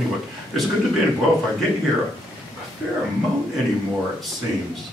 anyway, it's good to be in Guelph. I get here a fair amount anymore, it seems.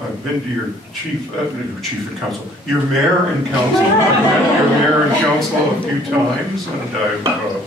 I've been to your chief, uh, your chief and council, your mayor and council. Your mayor and council a few times, and I've uh,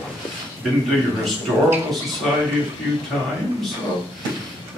been to your historical society a few times. So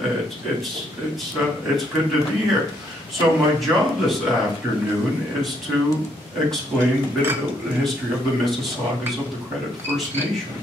it's it's it's uh, it's good to be here. So my job this afternoon is to explain a bit about the history of the Mississaugas of the Credit First Nation.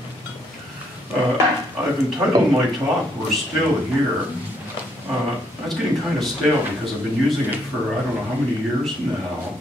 Uh, I've entitled my talk, We're Still Here. Uh, That's getting kind of stale because I've been using it for I don't know how many years now.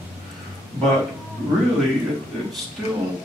But really, it, it's still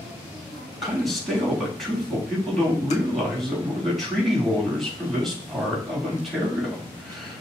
kind of stale but truthful. People don't realize that we're the treaty holders for this part of Ontario.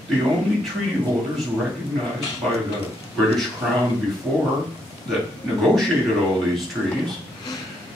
The only treaty holders recognized by the British Crown before that negotiated all these treaties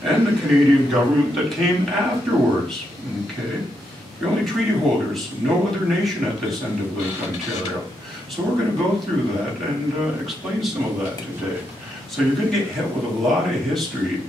and the Canadian government that came afterwards, okay? The only treaty holders, no other nation at this end of Lake Ontario. So we're going to go through that and uh, explain some of that today. So you're going to get hit with a lot of history,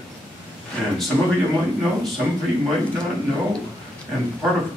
and some of it you might know, some of it you might not know, and part of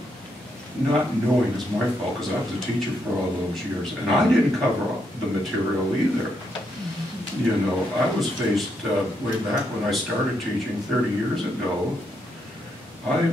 not knowing is my fault because I was a teacher for all those years, and I didn't cover up the material either. You know, I was faced uh, way back when I started teaching 30 years ago. I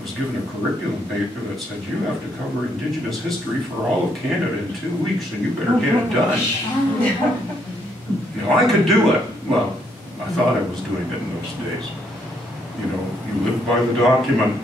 was given a curriculum paper that said you have to cover Indigenous history for all of Canada in two weeks, and you better get it done. You know, I could do it. Well, I thought I was doing it in those days. You know, you live by the document,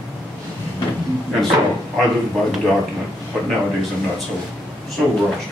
and so I live by the document, but nowadays I'm not so, so rushed.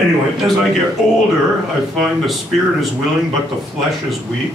Anyway, as I get older, I find the spirit is willing, but the flesh is weak.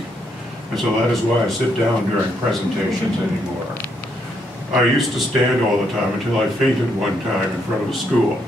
And so that is why I sit down during presentations anymore. I used to stand all the time until I fainted one time in front of a school.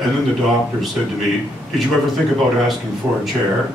And then the doctor said to me, did you ever think about asking for a chair?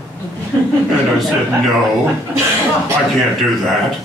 And I said, no, I can't do that.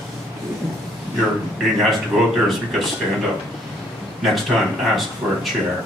You're being asked to go out there and speak a stand up. Next time, ask for a chair.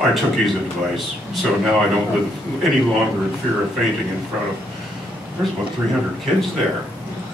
I took his advice, so now I don't live any longer in fear of fainting in front of, there's about 300 kids there.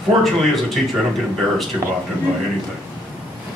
Fortunately, as a teacher, I don't get embarrassed too often by anything.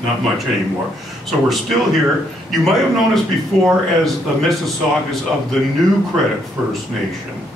Not much anymore. So we're still here. You might have known us before as the Mississaugas of the New Credit First Nation.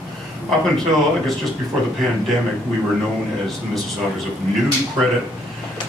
Up until, I guess, just before the pandemic, we were known as the Mississaugas of New Credit.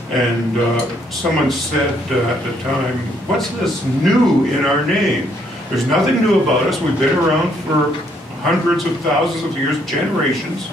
And uh, someone said uh, at the time, what's this new in our name? There's nothing new about us. We've been around for hundreds of thousands of years, generations.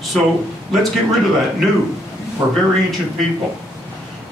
So let's get rid of that new. We're very ancient people.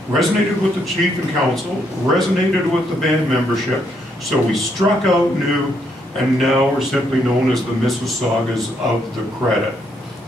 Resonated with the chief and council, resonated with the band membership, so we struck out new, and now we're simply known as the Mississaugas of the Credit.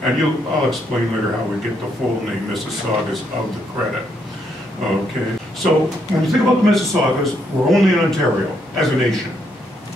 And I'll explain later how we get the full name, Mississaugas of the Credit. Okay, so when you think about the Mississaugas, we're only in Ontario as a nation.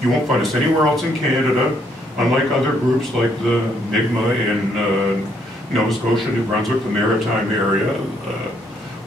You won't find us anywhere else in Canada, unlike other groups like the Mi'kmaq in uh, Nova Scotia, New Brunswick, the maritime area, uh,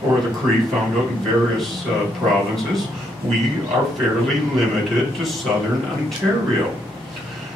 or the Cree found out in various uh, provinces. We are fairly limited to southern Ontario.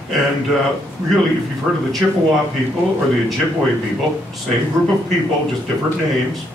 And uh, really, if you've heard of the Chippewa people or the Ojibwe people, same group of people, just different names,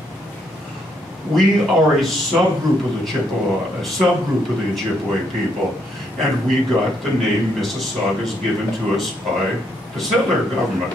we are a subgroup of the Chippewa, a subgroup of the Ojibwe people, and we got the name Mississaugas given to us by the settler government.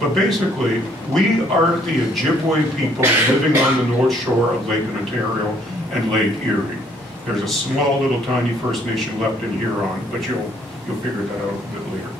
But basically, we are the Ojibwe people living on the north shore of Lake Ontario and Lake Erie. There's a small little tiny First Nation left in Huron, but you'll, you'll figure that out a bit later.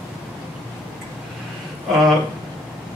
Uh,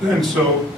and so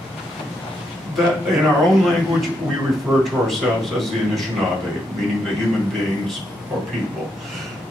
that in our own language, we refer to ourselves as the Anishinaabe, meaning the human beings or people.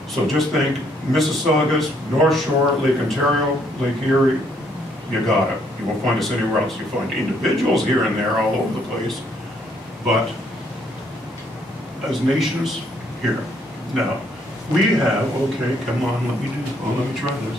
So just think Mississaugas, North Shore, Lake Ontario, Lake Erie, you got it. You won't find us anywhere else. You find individuals here and there all over the place, but as nations, here. Now, we have, okay, come on, let me do, oh, let me try this.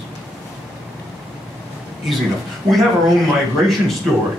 Easy enough. We have our own migration story.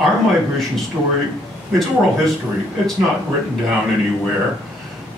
Our migration story, it's oral history. It's not written down anywhere.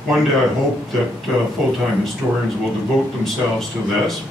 One day I hope that uh, full-time historians will devote themselves to this.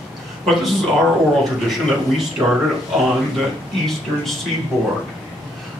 But this is our oral tradition that we started on the eastern seaboard.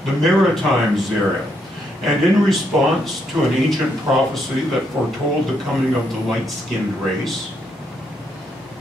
the Maritimes area. And in response to an ancient prophecy that foretold the coming of the light-skinned race,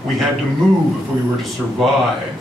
we had to move if we were to survive.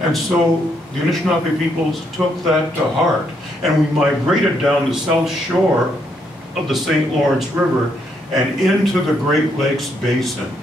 And so the Anishinaabe peoples took that to heart, and we migrated down the south shore of the St. Lawrence River and into the Great Lakes Basin.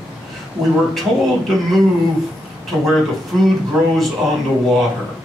We were told to move to where the food grows on the water,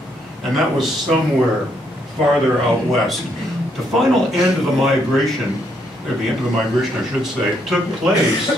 and that was somewhere farther out west. The final end of the migration, or the end of the migration, I should say, took place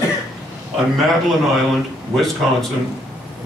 on Madeline Island, Wisconsin,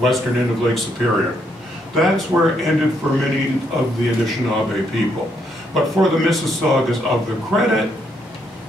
western end of Lake Superior. That's where it ended for many of the Anishinaabe people. But for the Mississaugas of the credit,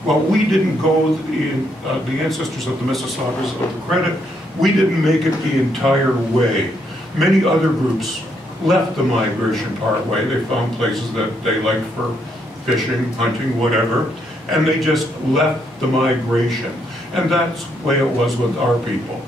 well, we didn't go, the, uh, the ancestors of the Mississaugas of the credit, we didn't make it the entire way. Many other groups left the migration part way. They found places that they liked for fishing, hunting, whatever, and they just left the migration. And that's the way it was with our people.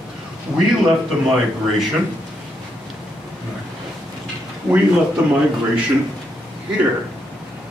We left the migration, we left the migration here.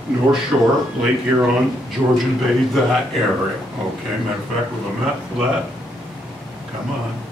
North Shore, Lake Huron, Georgian Bay, that area. Okay, matter of fact, with a map for that, come on.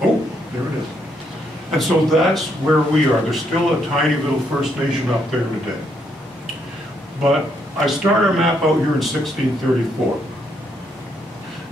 Oh, there it is. And so that's where we are. There's still a tiny little First Nation up there today. But I start our map out here in 1634.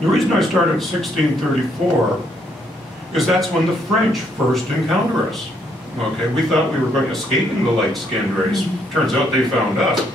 The reason I started in 1634 is that's when the French first encounter us. Okay, we thought we were going escaping the light-skinned race. Turns out they found us.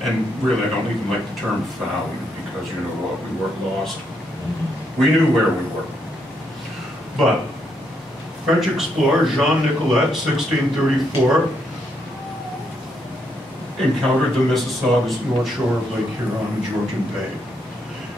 And really, I don't even like the term found because, you know what, we weren't lost. We knew where we were. But French explorer Jean Nicolet, 1634, encountered the Mississauga's north shore of Lake Huron and Georgian Bay.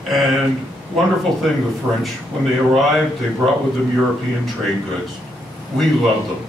And wonderful thing, the French, when they arrived, they brought with them European trade goods. We loved them.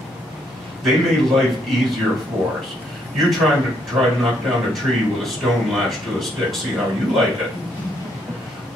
They made life easier for us. You trying to try to knock down a tree with a stone lashed to a stick, see how you like it.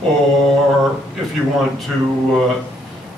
Or if you want to, uh,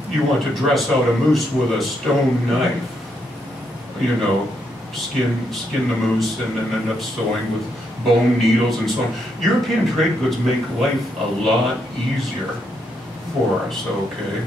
you want to dress out a moose with a stone knife, you know, skin skin the moose and then end up sewing with bone needles and so on. European trade goods make life a lot easier for us, okay?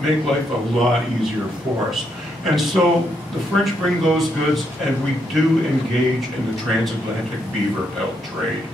Make life a lot easier for us. And so the French bring those goods and we do engage in the transatlantic beaver pelt trade.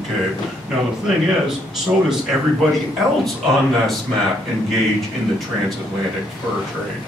Okay, now the thing is, so does everybody else on this map engage in the transatlantic fur trade.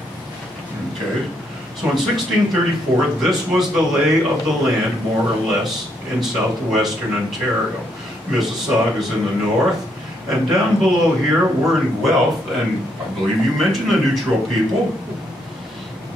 Okay, so in 1634, this was the lay of the land, more or less, in southwestern Ontario. Mississauga's in the north, and down below here, we're in Guelph, and I believe you mentioned the neutral people.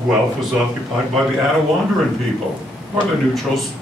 Guelph was occupied by the Attawandaron people, or the neutrals,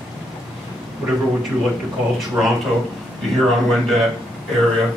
whatever what you like to call Toronto, the Huron-Wendat area,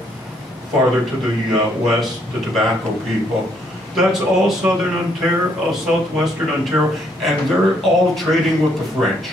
farther to the uh, west, the tobacco people. That's all southern Ontario, uh, southwestern Ontario, and they're all trading with the French.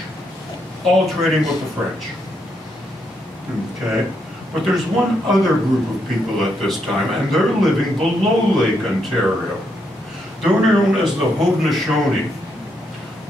All trading with the French. Okay? But there's one other group of people at this time, and they're living below Lake Ontario. They're known as the Haudenosaunee,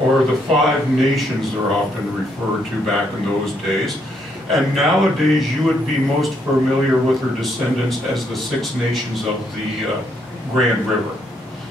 or the Five Nations they're often referred to back in those days. And nowadays, you would be most familiar with their descendants as the Six Nations of the uh, Grand River.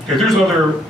Okay, there's other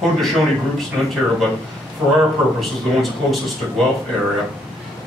Haudenosaunee groups in Ontario, but for our purposes, the ones closest to Guelph area,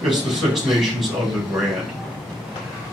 is the Six Nations of the Grand.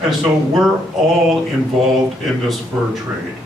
And so we're all involved in this fur trade.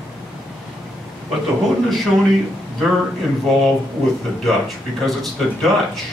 But the Haudenosaunee, they're involved with the Dutch because it's the Dutch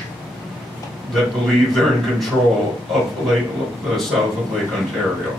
that believe they're in control of Lake, the south of Lake Ontario.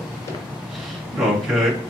Okay?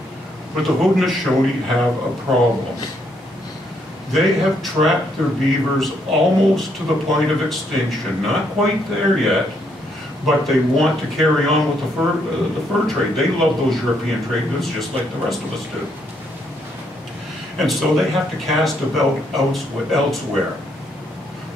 But the Haudenosaunee have a problem. They have trapped their beavers almost to the point of extinction, not quite there yet, but they want to carry on with the fur, uh, the fur trade. They love those European trade goods just like the rest of us do. And so they have to cast about elsewhere.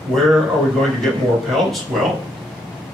Where are we going to get more pelts? Well,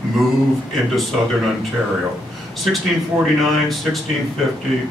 move into southern Ontario. 1649, 1650,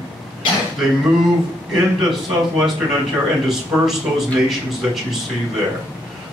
they move into southwestern Ontario and disperse those nations that you see there.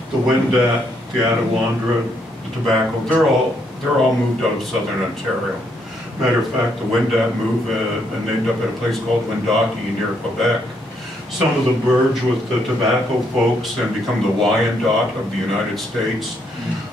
The Wendat, the Attawandaron, the Tobacco, they're all they're all moved out of southern Ontario. Matter of fact, the Wendat move, uh, and ended up at a place called Wendake near Quebec. Some of them merge with the tobacco folks and become the Wyandotte of the United States.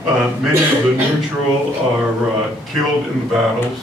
Uh, Many of the neutral are uh, killed in the battles,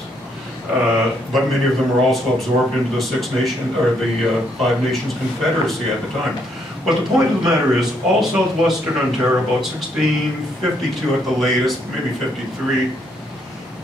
uh, but many of them are also absorbed into the Six Nation, or the uh, Five Nations Confederacy at the time. But the point of the matter is, all southwestern Ontario, about 1652 at the latest, maybe 53,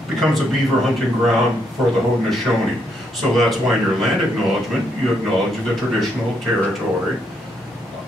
becomes a beaver hunting ground for the Haudenosaunee. So that's why in your land acknowledgement, you acknowledge the traditional territory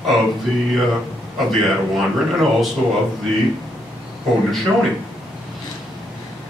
of the, uh, of the Attawandaron and also of the Haudenosaunee.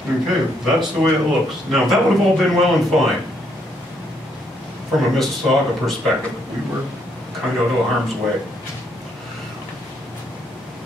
Okay, that's the way it looks. Now, that would have all been well and fine from a Mississauga perspective. We were kind of out of harm's way.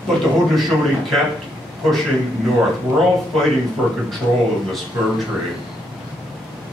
But the Haudenosaunee kept pushing north. We're all fighting for control of this fur trade.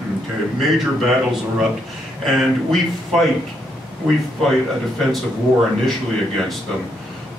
Okay, major battles erupt, and we fight, we fight a defensive war initially against them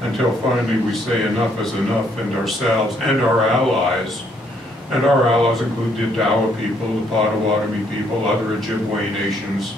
until finally we say enough is enough and ourselves and our allies, and our allies include the Odawa people, the Potawatomi people, other Ojibwe nations,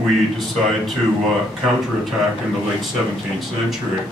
we decide to uh, counterattack in the late 17th century.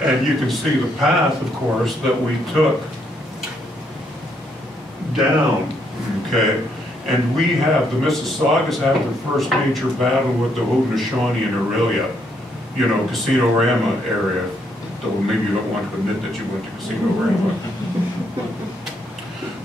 And you can see the path, of course, that we took down, okay? And we have, the Mississaugas have the first major battle with the Haudenosaunee and Orillia, you know, Casino Rama area, though maybe you don't want to admit that you went to Casino Rama.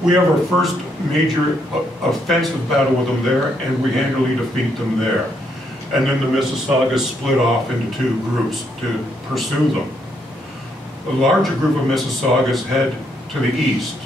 We have our first major uh, offensive battle with them there, and we handily defeat them there. And then the Mississaugas split off into two groups to pursue them. A larger group of Mississaugas head to the east,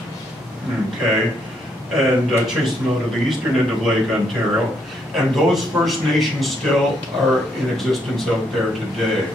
okay, and uh, chase them out of the eastern end of Lake Ontario. And those First Nations still are in existence out there today.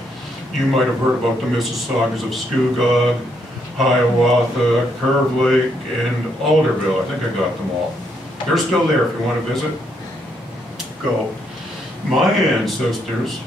You might have heard about the Mississaugas of Scugog, Hiawatha, Curve Lake, and Alderville. I think I got them all. They're still there if you want to visit. Go. My ancestors,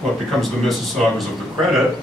what becomes the Mississaugas of the Credit,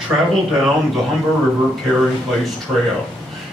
traveled down the Humber River Carrying Place Trail.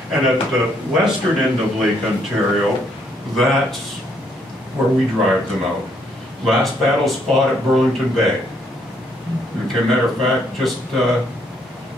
And at the western end of Lake Ontario, that's where we drive them out. Last battle's fought at Burlington Bay. Okay, matter of fact, just uh,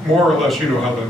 more or less, you know how the,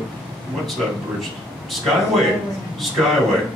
what's that bridge? Skyway, Skyway.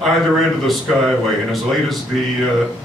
Either end of the Skyway, and as late as the uh,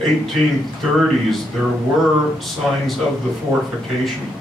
1830s, there were signs of the fortification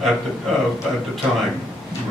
at the, uh, at the time,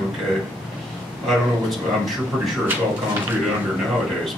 okay? I don't know what's, I'm sure, pretty sure it's all concrete under nowadays.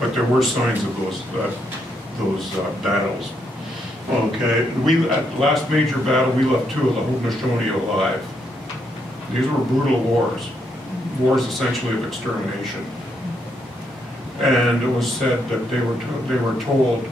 But there were signs of those, uh, those uh, battles. Okay, we, at the last major battle, we left two of the Haudenosaunee alive. These were brutal wars, wars essentially of extermination. And it was said that they were, they were told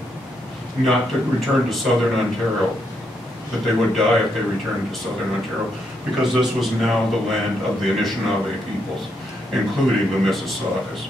not to return to southern Ontario, that they would die if they returned to southern Ontario, because this was now the land of the Anishinaabe peoples, including the Mississaugas.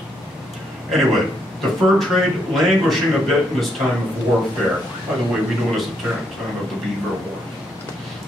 Anyway, the fur trade languishing a bit in this time of warfare. By the way, we know it as the time of the Beaver War.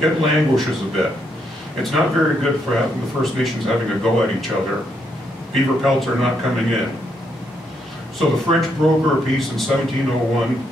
It languishes a bit. It's not very good for the First Nations having a go at each other. Beaver pelts are not coming in. So the French broker a peace in 1701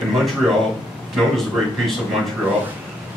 in Montreal, known as the Great Peace of Montreal,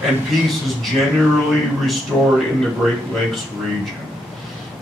and peace is generally restored in the Great Lakes region.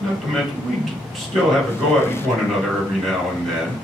Not to mention, we still have a go at one another every now and then.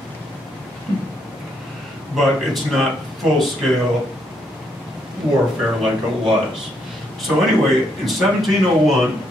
But it's not full-scale warfare like it was. So anyway, in 1701,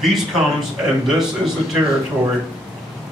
peace comes, and this is the territory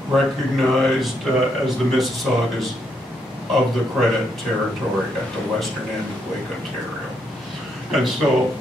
recognized uh, as the Mississaugas of the Credit Territory at the western end of Lake Ontario. And so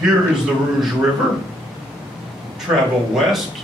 here is the Rouge River. Travel west,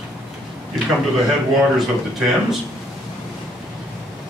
you come to the headwaters of the Thames,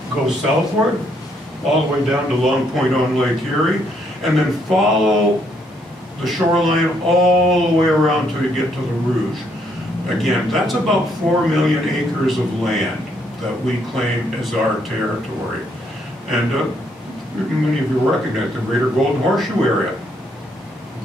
go southward, all the way down to Long Point on Lake Erie, and then follow the shoreline all the way around till you get to the Rouge. Again, that's about four million acres of land that we claim as our territory. And uh, many of you recognize the Greater Golden Horseshoe area.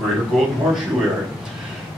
Greater Golden Horseshoe area.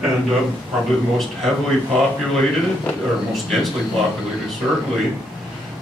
and uh, probably the most heavily populated, or most densely populated certainly,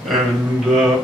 and uh,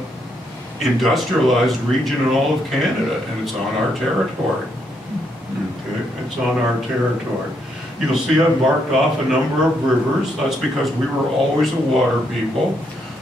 industrialized region in all of Canada, and it's on our territory. Okay, it's on our territory. You'll see I've marked off a number of rivers. That's because we were always a water people.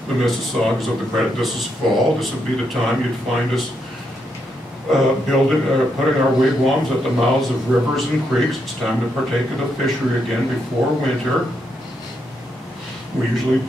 The Mississaugas of the credit. This is fall. This would be the time you'd find us uh, building, uh, putting our wigwams at the mouths of rivers and creeks. It's time to partake of the fishery again before winter. We usually,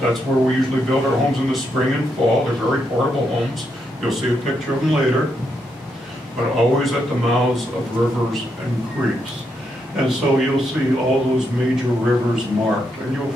that's where we usually build our homes in the spring and fall. They're very portable homes. You'll see a picture of them later. But always at the mouths of rivers and creeks. And so you'll see all those major rivers marked, and you'll,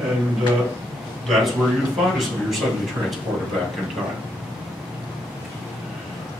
and uh, that's where you find us if you're suddenly transported back in time.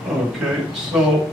Okay, so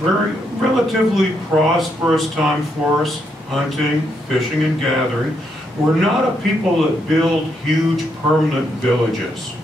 very relatively prosperous time for us, hunting, fishing, and gathering. We're not a people that build huge permanent villages.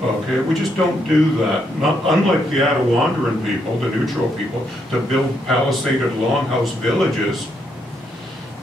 Okay, we just don't do that. Not, unlike the Attawandaron people, the neutral people, that build palisaded longhouse villages,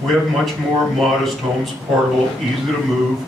we have much more modest homes, portable, easy to move,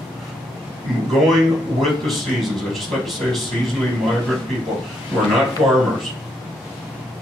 going with the seasons. I just like to say seasonally migrant people. We're not farmers.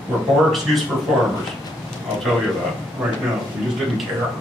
We're poor excuse for farmers. I'll tell you that right now. We just didn't care.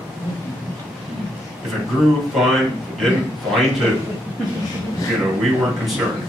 If it grew, fine. If it didn't, fine too. You know, we weren't concerned.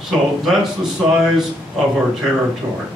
So that's the size of our territory.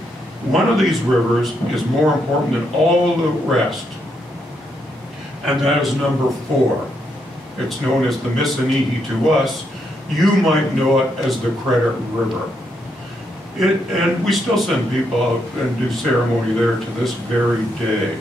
One of these rivers is more important than all the rest, and that is number four. It's known as the Missinihe to us. You might know it as the Credit River. It, and we still send people out and do ceremony there to this very day.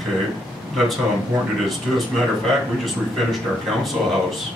Okay, that's how important it is to us. Matter of fact, we just refinished our council house.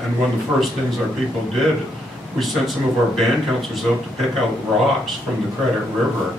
And one of the first things our people did, we sent some of our band counselors out to pick out rocks from the Credit River.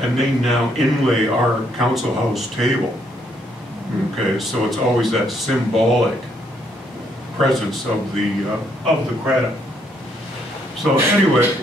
And they now inlay our council house table. Okay, so it's always that symbolic presence of the, uh, of the credit. So anyway,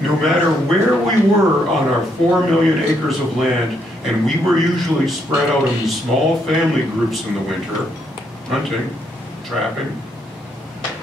no matter where we were on our four million acres of land, and we were usually spread out in small family groups in the winter, hunting, trapping,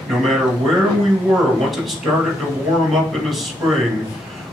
no matter where we were, once it started to warm up in the spring,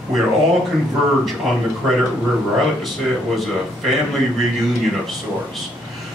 we'd all converge on the Credit River. I like to say it was a family reunion of sorts.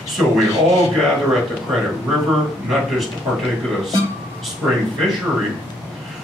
So we'd all gather at the Credit River, not just to partake of the spring fishery,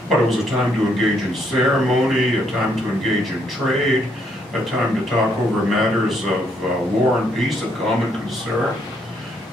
but it was a time to engage in ceremony, a time to engage in trade, a time to talk over matters of uh, war and peace, a common concern.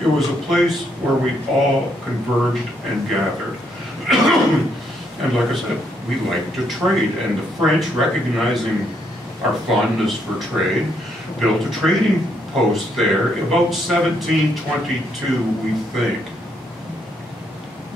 It was a place where we all converged and gathered. and like I said, we like to trade. And the French, recognizing our fondness for trade, built a trading post there about 1722, we think.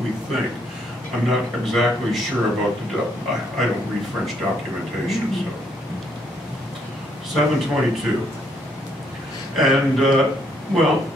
We think. I'm not exactly sure about the, I, I don't read French documentation, so. 722. And, uh, well,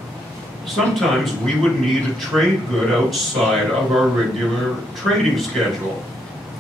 sometimes we would need a trade good outside of our regular trading schedule.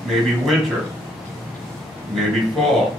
Maybe winter, maybe fall.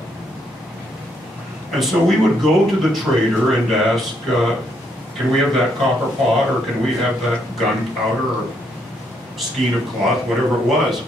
And so we would go to the trader and ask, uh, can we have that copper pot or can we have that gunpowder or skein of cloth, whatever it was.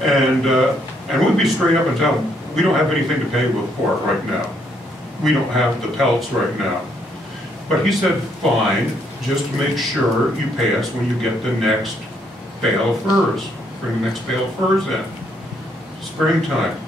And, uh, and we'd be straight up and tell them, we don't have anything to pay with for it right now. We don't have the pelts right now. But he said, fine, just make sure you pay us when you get the next bale of furs. Bring the next bale of furs in. Springtime.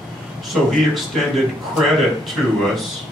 So he extended credit to us.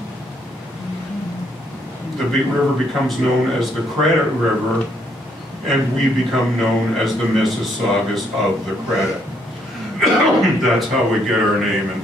The big river becomes known as the Credit River, and we become known as the Mississaugas of the Credit. That's how we get our name. And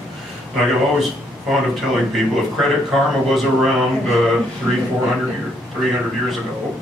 I'm always fond of telling people, if Credit Karma was around uh, three, four hundred years, 300 years ago,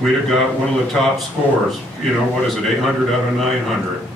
we'd have got one of the top scores. You know, what is it, 800 out of 900?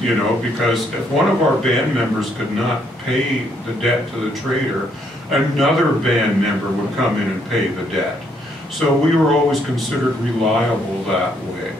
You know, because if one of our band members could not pay the debt to the trader, another band member would come in and pay the debt. So we were always considered reliable that way.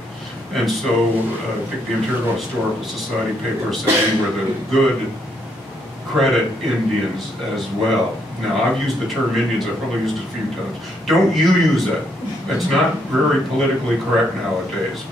And so uh, I think the Ontario Historical Society paper said we were the good credit Indians as well. Now, I've used the term Indians, I've probably used it a few times. Don't you use it. It's not very politically correct nowadays.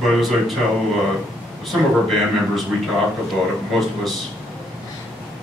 But as I tell uh, some of our band members, we talk about it, most of us,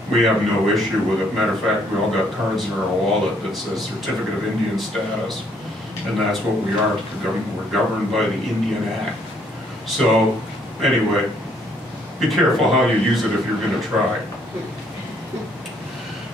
we have no issue with it. Matter of fact, we all got cards in our wallet that says Certificate of Indian Status. And that's what we are, we're governed by the Indian Act. So, anyway, be careful how you use it if you're gonna try.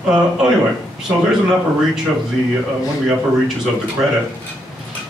Uh, anyway, so there's an upper reach of the, uh, one of the upper reaches of the credit.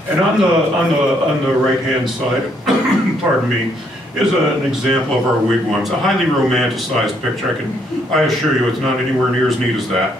And on the, on the, on the right-hand side, pardon me, is an example of our wigwams, a highly romanticized picture. I can, I assure you, it's not anywhere near as neat as that.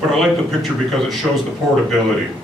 But I like the picture because it shows the portability,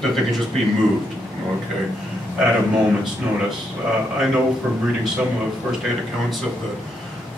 that they can just be moved, okay, at a moment's notice. Uh, I know from reading some of the first-hand accounts of the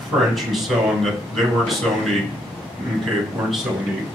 French and so on, that they weren't so neat, okay, weren't so neat.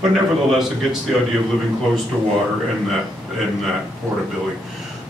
But nevertheless, it gets the idea of living close to water and that, and that portability.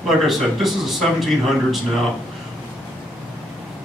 Like I said, this is the 1700s now.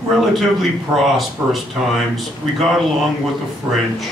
Relatively prosperous times. We got along with the French.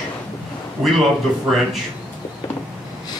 We loved the French.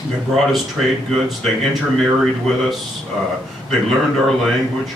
They brought us trade goods. They intermarried with us. Uh, they learned our language.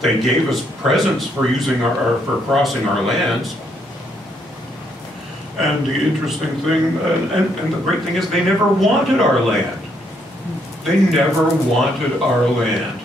They gave us presents for using our, our- for crossing our lands. And the interesting thing, and, and and the great thing is, they never wanted our land. They never wanted our land.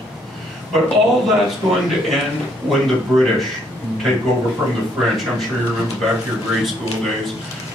But all that's going to end when the British take over from the French. I'm sure you remember back to your grade school days,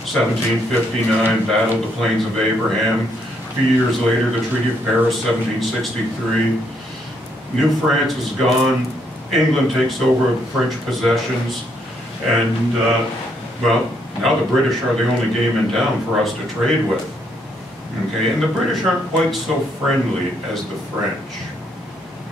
1759, Battle of the Plains of Abraham. A few years later, the Treaty of Paris, 1763. New France is gone. England takes over French possessions. And, uh, well, now the British are the only game in town for us to trade with. Okay, and the British aren't quite so friendly as the French.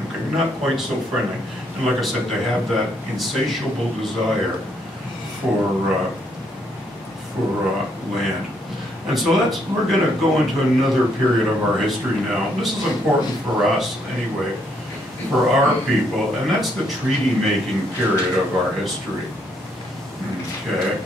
Okay, not quite so friendly. And like I said, they have that insatiable desire for, uh, for uh, land. And so that's, we're going to go into another period of our history now. This is important for us anyway, for our people, and that's the treaty-making period of our history. Okay.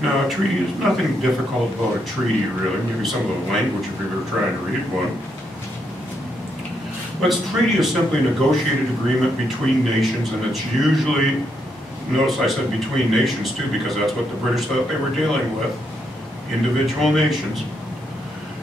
Now, a treaty, is nothing difficult about a treaty, really. Maybe some of the language if you're ever trying to read one. But a treaty is simply a negotiated agreement between nations, and it's usually, notice I said between nations too, because that's what the British thought they were dealing with, individual nations.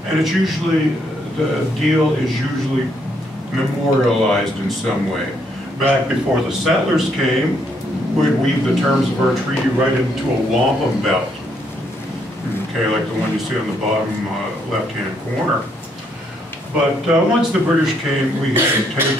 And it's usually, the deal is usually memorialized in some way. Back before the settlers came, we'd weave the terms of our treaty right into a wampum belt. Okay, like the one you see on the bottom uh, left-hand corner. But uh, once the British came, we had to take,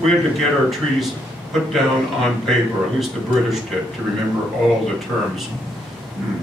we had to get our treaties put down on paper, at least the British did, to remember all the terms.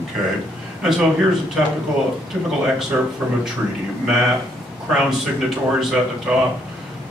Okay, and so here's a typical, typical excerpt from a treaty. Map, crown signatories at the top,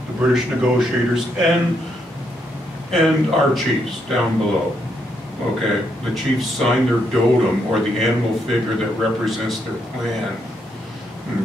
the British negotiators, and, and our chiefs down below. Okay, the chiefs sign their doodem, or the animal figure that represents their plan.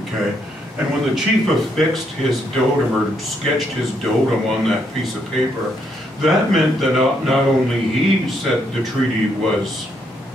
Okay, and when the chief affixed his doodem or sketched his doodem on that piece of paper, that meant that not not only he said the treaty was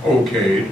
okayed,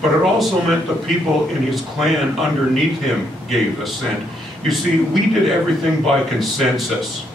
but it also meant the people in his clan underneath him gave assent. You see, we did everything by consensus.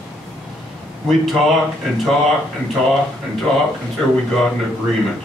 We'd talk and talk and talk and talk until we got an agreement.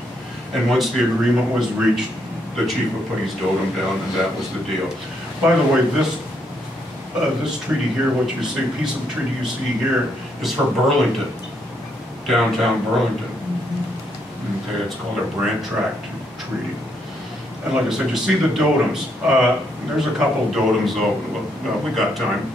And once the agreement was reached, the chief of police his doodem down and that was the deal. By the way, this, uh, this treaty here, what you see, piece of treaty you see here is for Burlington, downtown Burlington. Okay, it's called a Brant Tract Treaty. And like I said, you see the doodems. Uh, There's a couple doodems though. Well, we got time.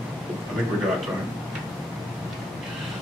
I think we got time.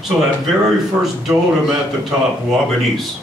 So that very first doodem at the top, Wabanese.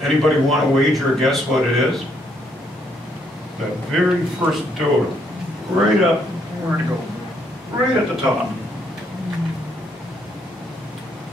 Anybody want to wager or guess what it is? That very first doodem, right up, where'd it go? Right at the top.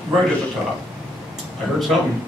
Right at the top. I heard something.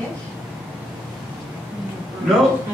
Yes. No,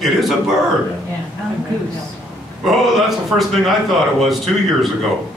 it is a bird. Yeah, a goose. Oh, that's the first thing I thought it was two years ago.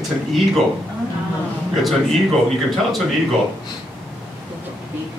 It's an eagle. It's an eagle, you can tell it's an eagle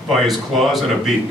by his claws and a beak.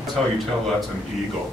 That's how you tell that's an eagle.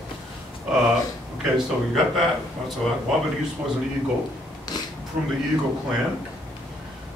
Uh, Okay, so you got that, so that was an eagle from the Eagle clan.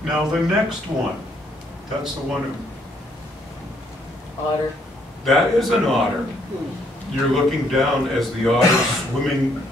Now, the next one, that's the one, Otter. that is an otter. You're looking down as the otter swimming.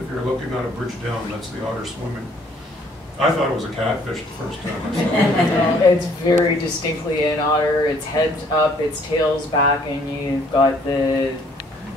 If you're looking on a bridge down, that's the otter swimming. I thought it was a catfish the first time I saw it. It's very distinctly an otter. Its head's up, its tail's back, and you've got the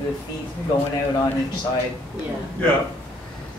the feet going out on each side. Yeah. Yeah,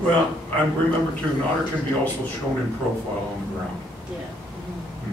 well, I remember too, an otter can be also shown in profile on the ground. Yeah.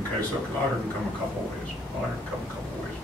Okay, so an otter can come a couple ways, otter can come a couple ways.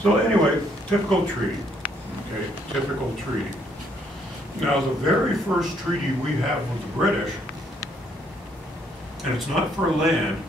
So anyway, typical treaty, okay, typical treaty. Now, the very first treaty we have with the British, and it's not for land,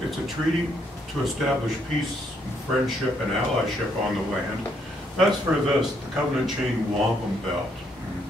it's a treaty to establish peace, friendship, and allyship on the land. That's for this, the Covenant Chain Wampum Belt,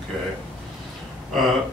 okay? Uh,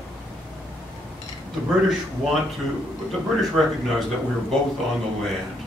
the British want to, the British recognize that we are both on the land.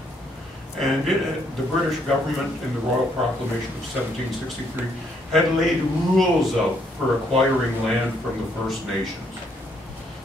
And it, the British government in the Royal Proclamation of 1763 had laid rules out for acquiring land from the First Nations.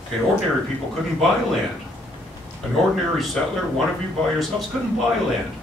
Okay, ordinary people couldn't buy land. An ordinary settler, one of you by yourselves, couldn't buy land.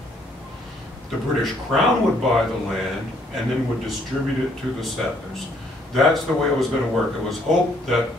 The British Crown would buy the land and then would distribute it to the settlers. That's the way it was gonna work. It was hoped that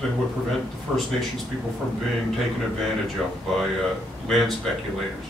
they would prevent the First Nations people from being taken advantage of by uh, land speculators.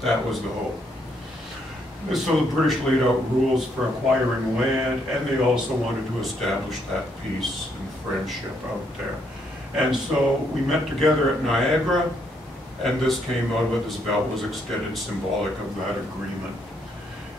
That was the hope. So the British laid out rules for acquiring land, and they also wanted to establish that peace and friendship out there. And so we met together at Niagara, and this came out of it, this belt was extended symbolic of that agreement.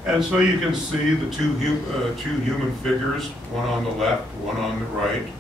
And so you can see the two, uh, two human figures, one on the left, one on the right.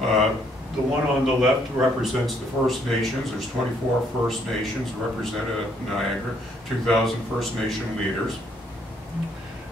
Uh, The one on the left represents the First Nations. There's 24 First Nations represented at Niagara, 2,000 First Nation leaders.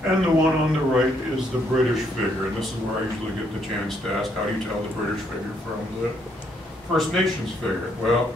And the one on the right is the British figure, and this is where I usually get the chance to ask, how do you tell the British figure from the First Nations figure? Well,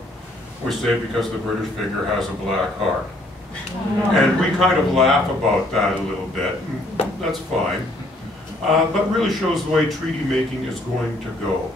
we say because the British figure has a black heart. And we kind of laugh about that a little bit, that's fine. Uh, But really shows the way treaty making is going to go.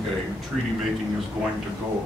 Okay, treaty making is going to go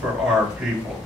for our people.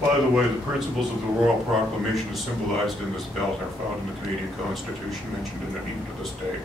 By the way, the principles of the Royal Proclamation as symbolized in this belt are found in the Canadian Constitution, mentioned in it even to this day.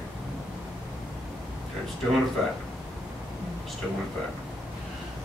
Okay, still in effect. Still in effect.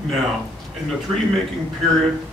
Now, in the treaty-making period,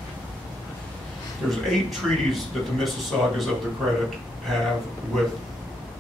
there's eight treaties that the Mississaugas of the Credit have with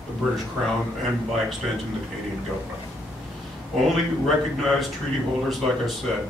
the British Crown and by extension the Canadian government. Only recognized treaty holders, like I said,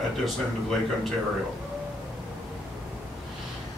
at this end of Lake Ontario.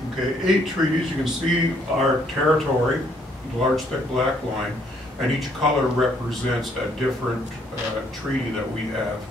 Okay, eight treaties, you can see our territory, the large thick black line, and each color represents a different uh, treaty that we have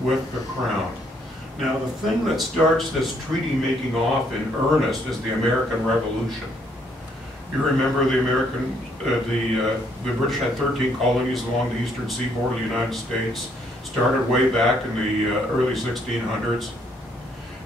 with the Crown. Now, the thing that starts this treaty making off in earnest is the American Revolution. You remember the American, uh, the, uh, the British had 13 colonies along the eastern seaboard of the United States, started way back in the uh, early 1600s.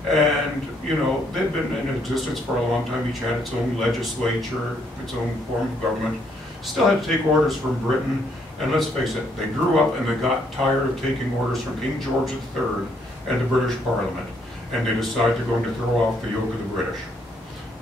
And, you know, they've been in existence for a long time, each had its own legislature, its own form of government, still had to take orders from Britain, and let's face it, they grew up and they got tired of taking orders from King George III and the British Parliament, and they decided they're going to throw off the yoke of the British.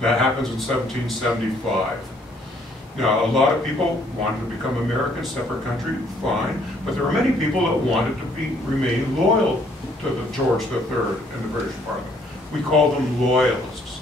That happens in 1775. Now, a lot of people wanted to become American, separate country, fine, but there were many people that wanted to be, remain loyal to the George III and the British Parliament. We call them loyalists.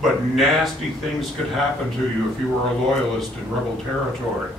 But nasty things could happen to you if you were a loyalist in rebel territory.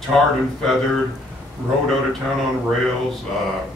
Tarred and feathered, rode out of town on rails, uh,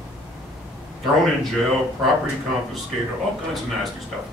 thrown in jail, property confiscated, all kinds of nasty stuff.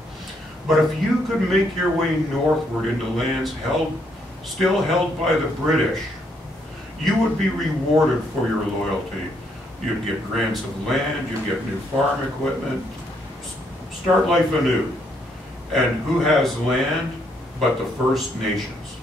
But if you could make your way northward into lands held, still held by the British, you would be rewarded for your loyalty. You'd get grants of land, you'd get new farm equipment, s- start life anew. And who has land but the First Nations?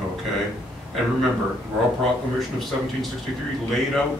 Okay? And remember, Royal Proclamation of 1763 laid out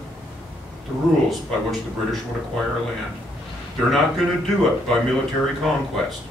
the rules by which the British would acquire land. They're not gonna do it by military conquest.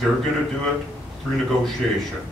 They're gonna do it through negotiation.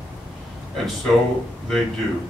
And so they do.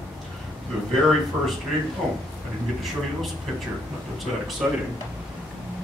The very first oh, I didn't get to show you this picture, not it's that exciting.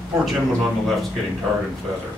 Poor gentleman on the left's getting tarred and feathered.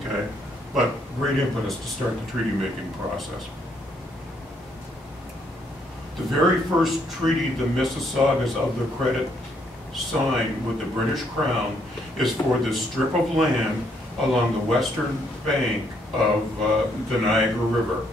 Okay, but great impetus to start the treaty-making process. The very first treaty the Mississaugas of the Credit signed with the British Crown is for this strip of land along the western bank of uh, the Niagara River.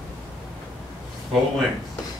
Full length.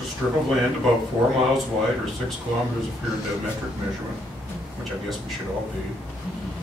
It's a strip of land about four miles wide or six kilometers if you're the metric measurement, which I guess we should all be.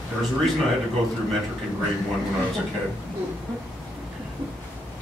There's a reason I had to go through metric in grade one when I was a kid.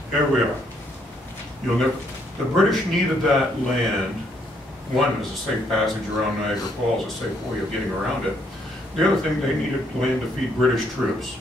Here we are. You'll never, the British needed that land, one, as a safe passage around Niagara Falls, a safe way of getting around it. The other thing, they needed land to feed British troops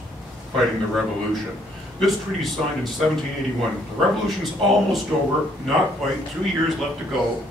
fighting the revolution. This treaty signed in 1781. The revolution's almost over, not quite, two years left to go.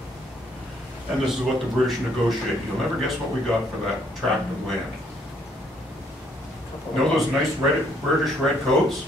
And this is what the British negotiated. You'll never guess what we got for that tract of land. Know those nice red, British red coats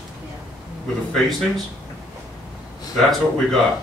with the facings? That's what we got.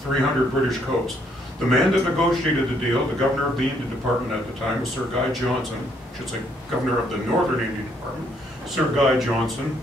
300 British coats. The man that negotiated the deal, the governor of the Indian Department at the time, was Sir Guy Johnson, I should say governor of the Northern Indian Department, Sir Guy Johnson,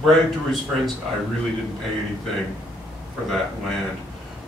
bragged to his friends, I really didn't pay anything for that land.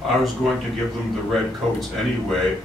I was going to give them the red coats anyway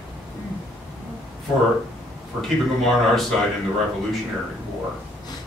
for, for keeping them on our side in the Revolutionary War,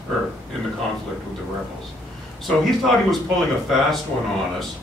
or in the conflict with the rebels. So he thought he was pulling a fast one on us,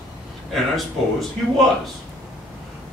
and I suppose he was.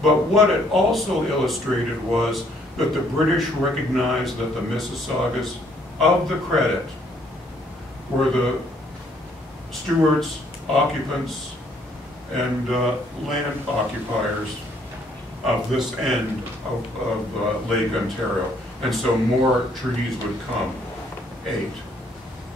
But what it also illustrated was that the British recognized that the Mississaugas of the credit were the stewards, occupants, and uh, land occupiers of this end of, of uh, Lake Ontario. And so more treaties would come, eight,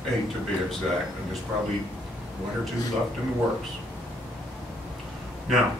eight to be exact, and there's probably one or two left in the works. Now,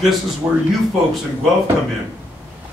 this is where you folks in Guelph come in.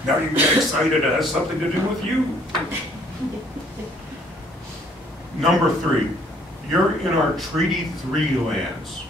Now you get excited, it has something to do with you. Number three, you're in our Treaty Three lands.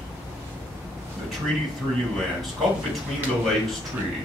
The Treaty Three lands, called Between the Lakes Treaty.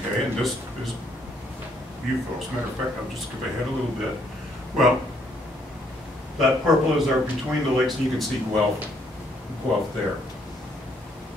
Okay, and this is you folks. Matter of fact, I'll just skip ahead a little bit. Well, that purple is our Between the Lakes, and you can see Guelph, Guelph there.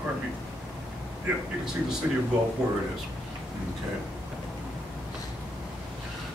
Me. Yeah, you can see the city of Guelph where it is. Okay.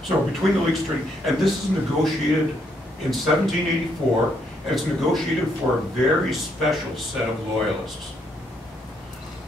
So between the Lakes Treaty, and this is negotiated in 1784, and it's negotiated for a very special set of loyalists.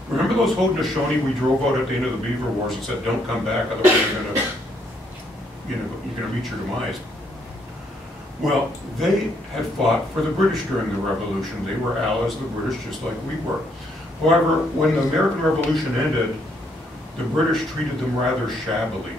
Remember those Haudenosaunee we drove out at the end of the Beaver Wars and said, don't come back, otherwise you're gonna, you know, you're gonna meet your demise. Well, they had fought for the British during the Revolution. They were allies of the British just like we were. However, when the American Revolution ended, the British treated them rather shabbily.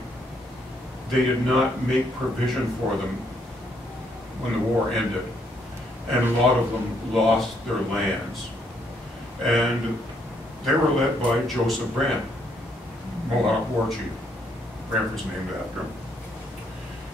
They did not make provision for them when the war ended. And a lot of them lost their lands. And they were led by Joseph Brant, Mohawk war chief. Brant was named after him.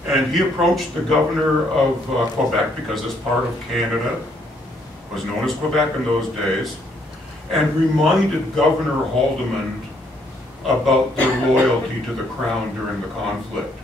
And he approached the governor of uh, Quebec, because this part of Canada was known as Quebec in those days, and reminded Governor Haldimand about their loyalty to the crown during the conflict.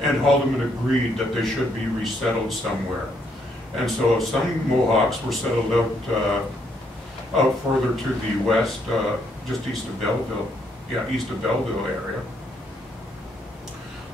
And Haldimand agreed that they should be resettled somewhere. And so some Mohawks were settled out, uh, out further to the west, uh, just east of Belleville, yeah, east of Belleville area.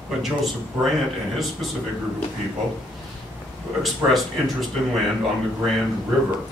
But Joseph Brant and his specific group of people expressed interest in land on the Grand River.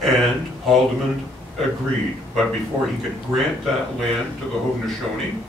And Haldimand agreed, but before he could grant that land to the Haudenosaunee,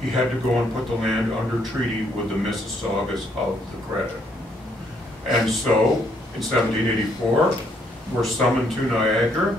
he had to go and put the land under treaty with the Mississaugas of the Credit. And so, in 1784, we're summoned to Niagara,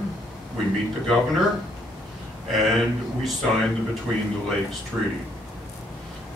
we meet the governor, and we sign the Between the Lakes Treaty.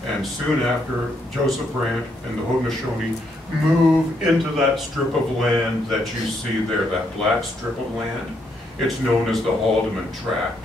And soon after, Joseph Brant and the Haudenosaunee move into that strip of land that you see there, that black strip of land. It's known as the Haldimand Tract.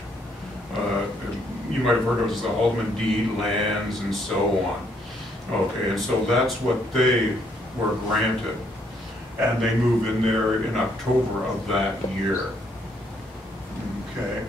Uh, You might have heard of as the Haldimand deed lands and so on. Okay, and so that's what they were granted. And they move in there in October of that year. Okay.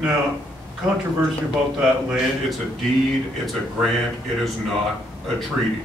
Now, controversy about that land, it's a deed, it's a grant, it is not a treaty.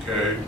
Okay?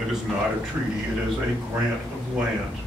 It is not a treaty, it is a grant of land.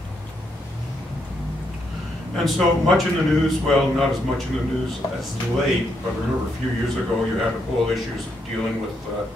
And so much in the news, well, not as much in the news as late, but remember a few years ago, you had whole issues dealing with uh,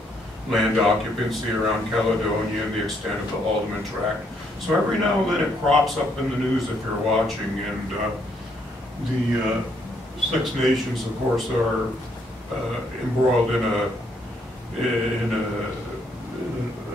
land occupancy around Caledonia and the extent of the Haldimand Tract. So every now and then it crops up in the news if you're watching, and uh, the uh, Six Nations, of course, are uh, embroiled in a, in a, in a-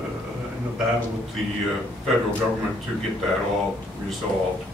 in a battle with the uh, federal government to get that all resolved.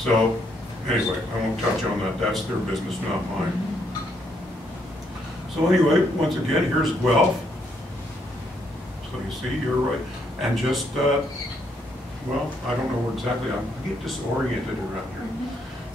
So, anyway, I won't touch on that, that's their business, not mine. So anyway, once again, here's Guelph. So you see, you're right, and just, uh, well, I don't know where exactly, I'm- I get disoriented around here.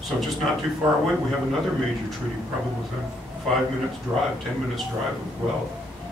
So just not too far away, we have another major treaty, probably within five minutes drive, 10 minutes drive of Guelph.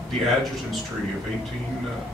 The Ajetance Treaty of 18, uh,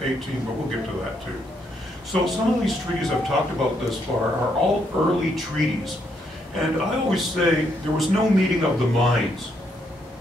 18, but we'll get to that too. So some of these treaties I've talked about thus far are all early treaties. And I always say there was no meeting of the minds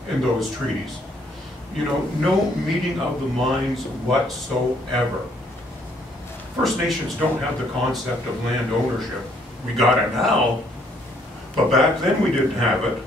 in those treaties. You know, no meeting of the minds whatsoever. First Nations don't have the concept of land ownership. We got it now, but back then we didn't have it.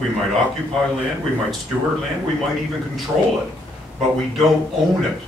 We might occupy land, we might steward land, we might even control it, but we don't own it.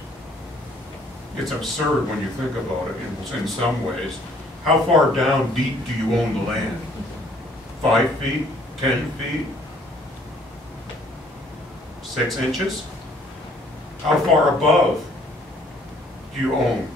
It's absurd when you think about it in, in some ways. How far down deep do you own the land? Five feet, 10 feet? Six inches? How far above do you own?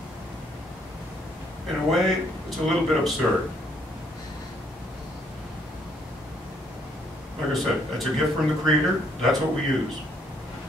In a way, it's a little bit absurd. Like I said, it's a gift from the Creator, that's what we use.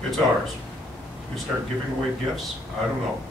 It's ours. You start giving away gifts, I don't know.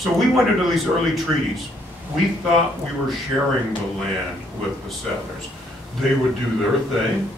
So we went into these early treaties. We thought we were sharing the land with the settlers. They would do their thing.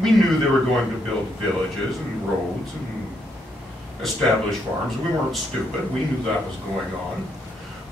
We knew they were going to build villages and roads and establish farms. We weren't stupid, we knew that was going on.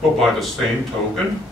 But by the same token,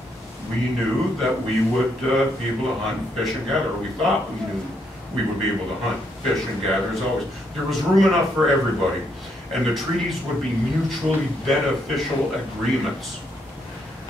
we knew that we would uh, be able to hunt, fish, and gather. We thought we knew we would be able to hunt, fish, and gather as always. There was room enough for everybody, and the treaties would be mutually beneficial agreements.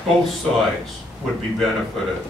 Both sides would be benefited.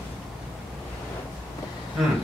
Hmm.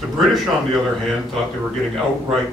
The British, on the other hand, thought they were getting outright,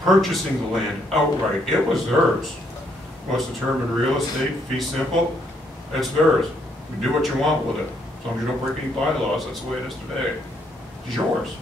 purchasing the land outright. It was theirs. What's the term in real estate? Fee simple? It's theirs. You do what you want with it. As long as you don't break any bylaws, that's the way it is today. It's yours.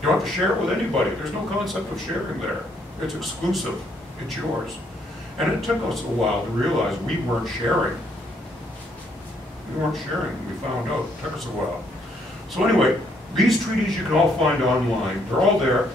You don't have to share it with anybody. There's no concept of sharing there. It's exclusive. It's yours. And it took us a while to realize we weren't sharing. We weren't sharing. We found out. It took us a while. So anyway, these treaties you can all find online. They're all there.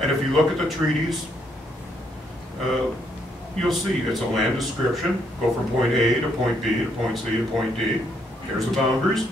And if you look at the treaties, uh, you'll see it's a land description. Go from point A to point B to point C to point D. Here's the boundaries.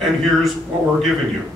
And here's what we're giving you.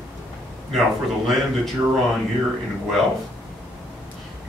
Now, for the land that you're on here in Guelph,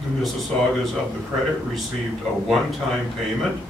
the Mississaugas of the credit received a one-time payment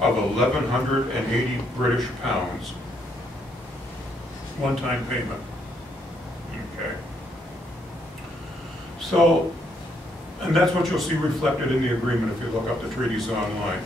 of 1,180 British pounds. One-time payment. Okay. So, and that's what you'll see reflected in the agreement if you look up the treaties online.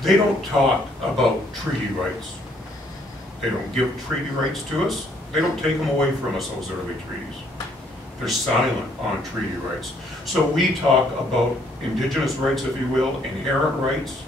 They don't talk about treaty rights. They don't give treaty rights to us. They don't take them away from us, those early treaties. They're silent on treaty rights. So we talk about indigenous rights, if you will, inherent rights,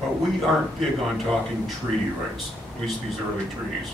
but we aren't big on talking treaty rights, at least these early treaties.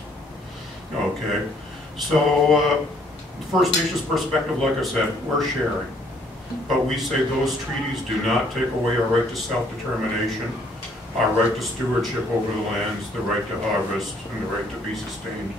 Okay, so, uh, First Nations perspective, like I said, we're sharing. But we say those treaties do not take away our right to self-determination, our right to stewardship over the lands, the right to harvest, and the right to be sustained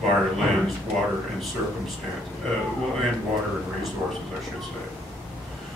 by our lands, water, and circumstance, uh, well, and water and resources, I should say.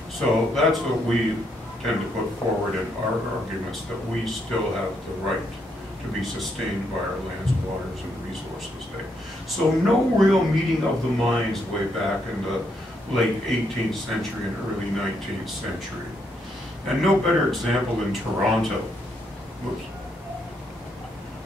So that's what we tend to put forward in our arguments, that we still have the right to be sustained by our lands, waters, and resources there. So no real meeting of the minds way back in the late 18th century and early 19th century. And no better example than Toronto.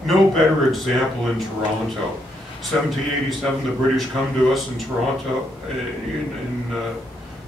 No better example in Toronto. 1787, the British come to us in Toronto, uh, in, in uh,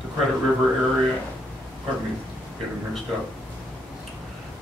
the Credit River area, pardon me, getting mixed up,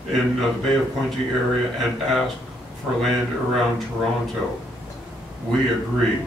in uh, the Bay of Quinte area and ask for land around Toronto. We agreed.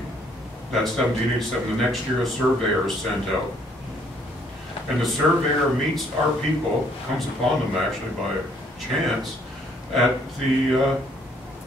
That's 1787. The next year, a surveyor is sent out. And the surveyor meets our people, comes upon them actually by chance, at the, uh,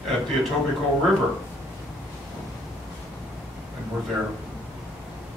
at the Etobicoke River. We're there,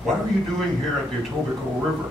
what are you doing here at the Etobicoke River?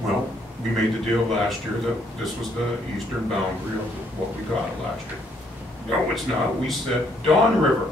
Well, we made the deal last year that this was the eastern boundary of what we got last year. No, it's not, we said Don River.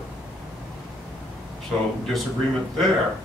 So disagreement there.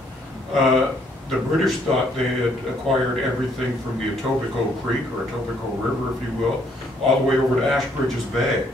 Uh, The British thought they had acquired everything from the Etobicoke Creek, or Etobicoke River, if you will, all the way over to Ashbridges Bay.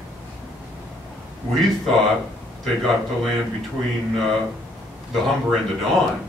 We thought they got the land between uh, the Humber and the Don,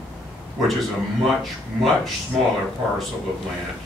which is a much, much smaller parcel of land.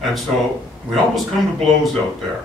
And so we almost come to blows out there,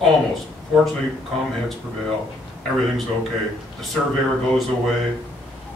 almost. Fortunately, calm heads prevail, everything's okay. The surveyor goes away,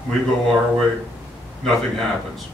we go our way, nothing happens.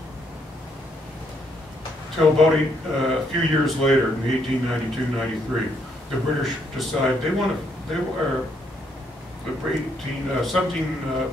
Till about a uh, few years later, in 1892, 93, the British decide they want to, they were, the 18, uh, 17, uh,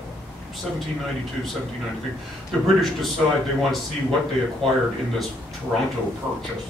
1792, 1793, the British decide they want to see what they acquired in this Toronto purchase.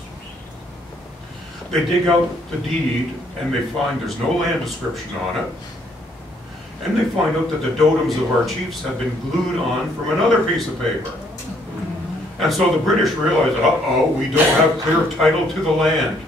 They dig out the deed and they find there's no land description on it. And they find out that the doodems of our chiefs have been glued on from another piece of paper. And so the British realize, uh-oh, we don't have clear title to the land.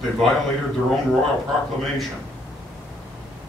They violated their own royal proclamation.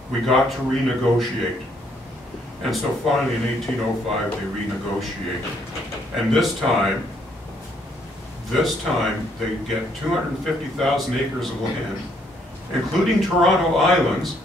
We got to renegotiate. And so finally, in 1805, they renegotiate. And this time, this time, they get 250,000 acres of land, including Toronto Islands.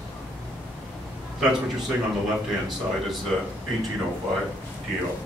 That's what you're seeing on the left-hand side is the 1805 deal.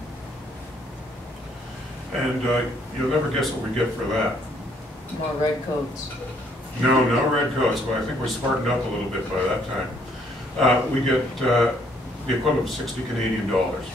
And uh, you'll never guess what we get for that. More red coats. No, no red coats, but I think we're smartened up a little bit by that time. Uh, we get uh, the equivalent of 60 Canadian dollars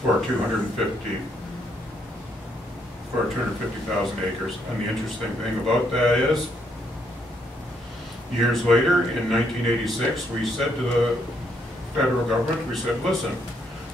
for 250, for 250,000 acres. And the interesting thing about that is, years later, in 1986, we said to the federal government, we said, listen,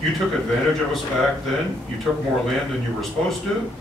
you took advantage of us back then, you took more land than you were supposed to,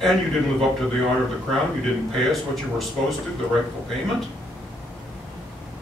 and you didn't live up to the honor of the crown, you didn't pay us what you were supposed to, the rightful payment.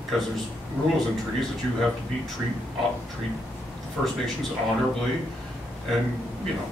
Because there's rules and treaties that you have to be, treat, uh, treat First Nations honorably, and, you know,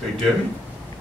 they didn't,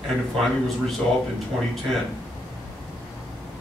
and it finally was resolved in 2010.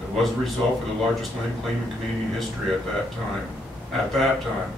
It was resolved for the largest land claim in Canadian history at that time. At that time,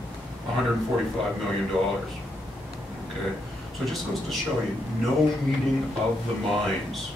$145 million. Okay? So it just goes to show you, no meeting of the minds.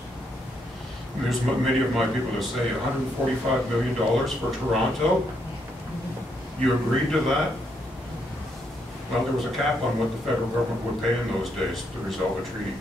There's many of my people that say $145 million for Toronto? You agreed to that? Well, there was a cap on what the federal government would pay in those days to resolve a treaty.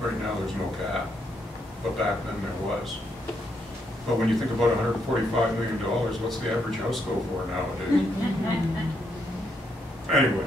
Right now, there's no cap, but back then there was. But when you think about $145 million, what's the average house go for nowadays? Anyway,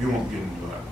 you won't get into that.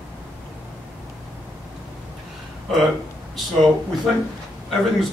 Uh, So we think everything's,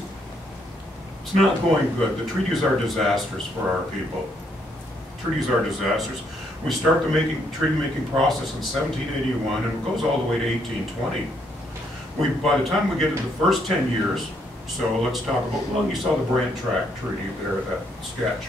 it's not going good. The treaties are disastrous for our people. Treaties are disasters. We start the making, treaty-making process in 1781, and it goes all the way to 1820. We, by the time we get to the first 10 years, so let's talk about, well, you saw the Brant Tract Treaty there, that sketch.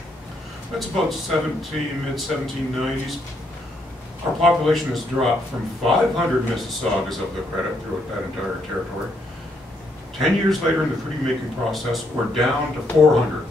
That's about 17, mid-1790s. Our population has dropped from 500 Mississaugas of the credit throughout that entire territory. 10 years later in the treaty-making process, we're down to 400.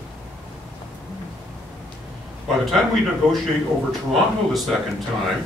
By the time we negotiate over Toronto the second time,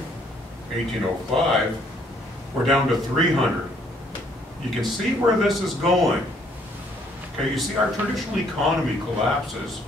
1805, we're down to 300. You can see where this is going. Okay, you see our traditional economy collapses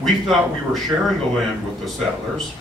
We thought we were sharing the land with the settlers.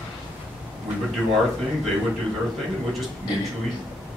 We would do our thing, they would do their thing, and we'd just mutually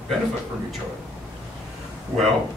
benefit from each other. Well,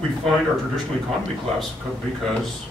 we find our traditional economy collapse because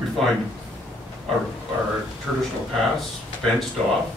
we find our, our traditional paths fenced off.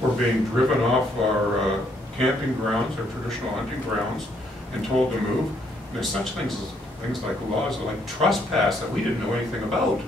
We're being driven off our uh, camping grounds, our traditional hunting grounds, and told to move. And there's such things as, things like laws like trespass that we didn't know anything about.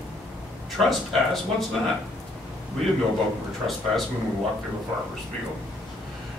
Trespass, what's that? We didn't know about the trespass when we walked through a farmer's field.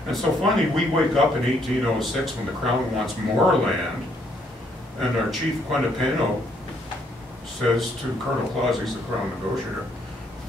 And so finally, we wake up in 1806 when the crown wants more land, and our chief Quintapano says to Colonel Claus, he's the crown negotiator,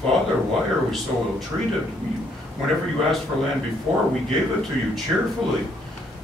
Father, why are we so ill-treated? Whenever you asked for land before, we gave it to you cheerfully.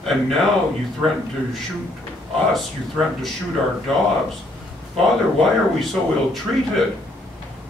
And now you threaten to shoot us, you threaten to shoot our dogs. Father, why are we so ill-treated?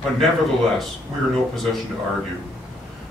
But nevertheless, we are in no position to argue.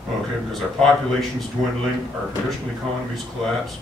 Okay, because our population's dwindling, our traditional economy's collapsed.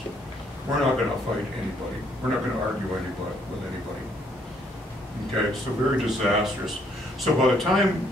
We're not gonna fight anybody. We're not gonna argue anybody, with anybody. Okay, so very disastrous. So by the time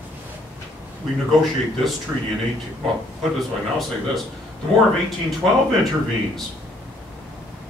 we negotiate this treaty in eighteen, well, put it this way, I'll say this, the War of eighteen twelve intervenes.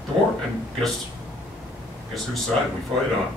The war, and guess, guess whose side we fight on?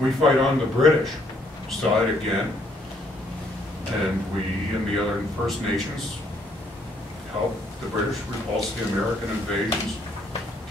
We fight on the British side again. And we and the other First Nations help the British repulse the American invasions.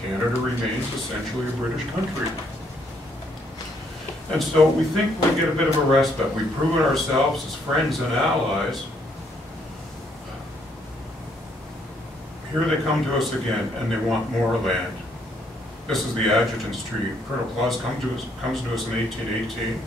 Canada remains essentially a British country. And so we think we get a bit of a respite. We've proven ourselves as friends and allies. Here they come to us again, and they want more land. This is the Ajetance Treaty. Colonel Claus come to us, comes to us in 1818.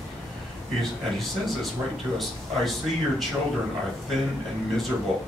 He's, and he says this right to us, I see your children are thin and miserable.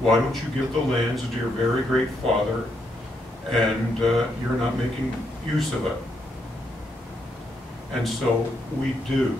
Why don't you give the lands to your very great father, and uh, you're not making use of it? And so we do.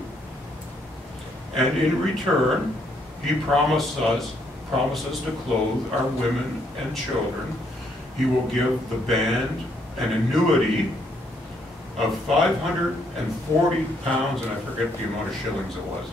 And in return, he promises us, promises to clothe our women and children. He will give the band an annuity of five hundred and forty pounds, and I forget the amount of shillings it was.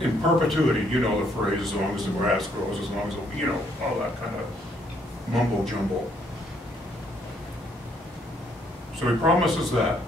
In perpetuity, you know the phrase, as long as the grass grows, as long as, the you know, all that kind of mumbo jumbo. So he promises that,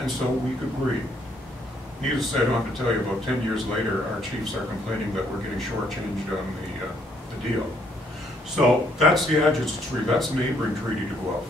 and so we could agree. Needless to say, I don't have to tell you, about ten years later, our chiefs are complaining that we're getting shortchanged on the, uh, the deal. So that's the Ajetance treaty, that's the neighboring treaty to Guelph.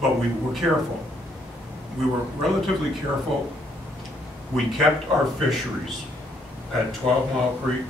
But we were careful. We were relatively careful. We kept our fisheries at Twelve Mile Creek.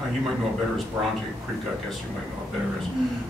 Uh, you might know it better as Bronte Creek, I guess you might know it better as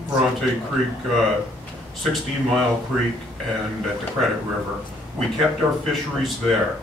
Bronte Creek, uh, Sixteen Mile Creek, and at the Credit River. We kept our fisheries there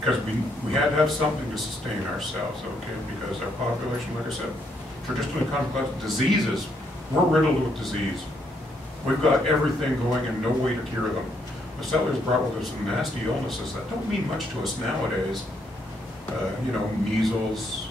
because we, we had to have something to sustain ourselves, okay? Because our population, like I said, traditionally complex diseases, we're riddled with disease. We've got everything going and no way to cure them. The settlers brought with us some nasty illnesses that don't mean much to us nowadays. Uh, you know, measles,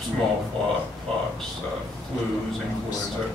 smallpox, uh, flus, influenza.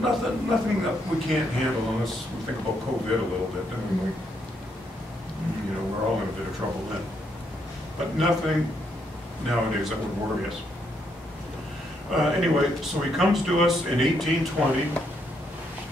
Nothing, nothing that we can't handle unless we think about COVID a little bit, then we, you know, we're all in a bit of trouble then. But nothing nowadays that would worry us. Uh, anyway, so he comes to us in eighteen twenty.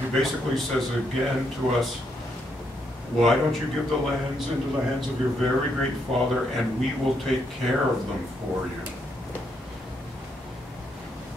He basically says again to us, why don't you give the lands into the hands of your very great father and we will take care of them for you?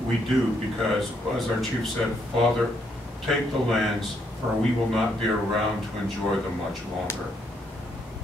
We do because, as our chief said, Father, take the lands for we will not be around to enjoy them much longer.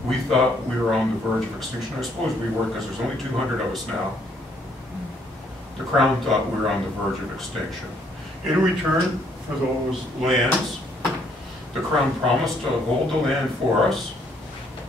We thought we were on the verge of extinction. I suppose we were because there's only two hundred of us now. The Crown thought we were on the verge of extinction. In return for those lands, the Crown promised to hold the land for us.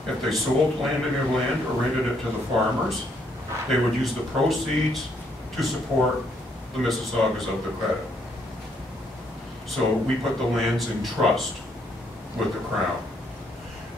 If they sold land in their land or rented it to the farmers, they would use the proceeds to support the Mississaugas of the credit. So we put the lands in trust with the Crown.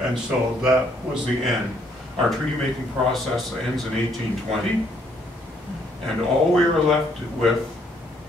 And so that was the end. Our treaty-making process ends in 1820. And all we are left with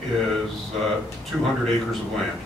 is uh, 200 acres of land.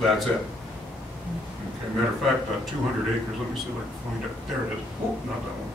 That's it. Matter of fact, that two hundred acres, let me see if I can find it, there it is, oh, not that one.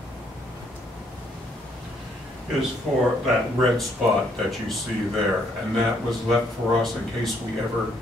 Is for that red spot that you see there, and that was left for us in case we ever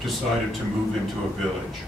decided to move into a village.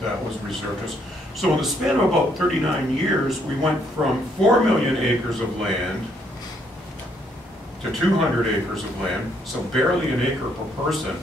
That was reserved us. So in the span of about thirty-nine years, we went from four million acres of land to two hundred acres of land, so barely an acre per person.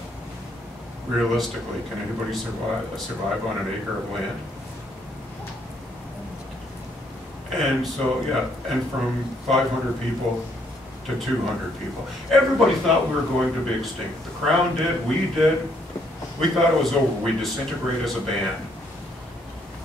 Realistically, can anybody survive, survive on an acre of land? And so, yeah, and from five hundred people to two hundred people. Everybody thought we were going to be extinct. The Crown did, we did. We thought it was over. We disintegrate as a band.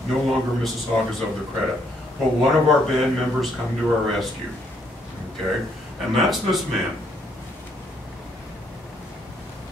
No longer Mississaugas of the credit. But one of our band members come to our rescue, okay? And that's this man.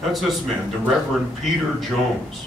That's this man, the Reverend Peter Jones.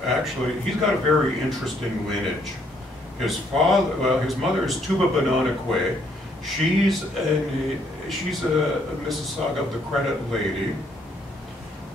Actually, he's got a very interesting lineage. His father, well, his mother is Tuhbenahneequay. She's a, she's a Mississauga of the Credit lady.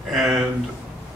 And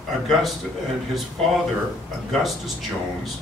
August, and his father, Augustus Jones.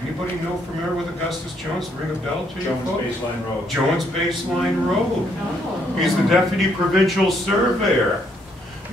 Anybody know familiar with Augustus Jones? Ring a bell to you Jones folks? Baseline Road. Jones Baseline Road. Oh. He's the deputy provincial surveyor.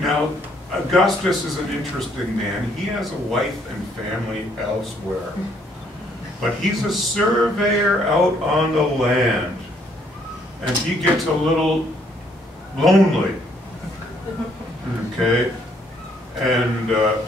Now, Augustus is an interesting man. He has a wife and family elsewhere. But he's a surveyor out on the land. And he gets a little lonely. Okay? And uh,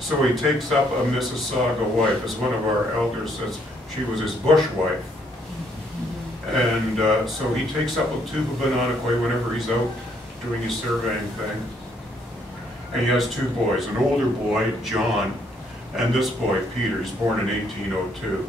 so he takes up a Mississauga wife, as one of our elders says, she was his bush wife. And uh, so he takes up a Tuhbenahneequay whenever he's out doing his surveying thing. And he has two boys, an older boy, John, and this boy, Peter. He's born in 1802.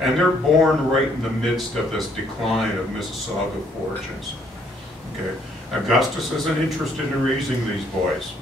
And they're born right in the midst of this decline of Mississauga fortunes. Okay, Augustus isn't interested in raising these boys.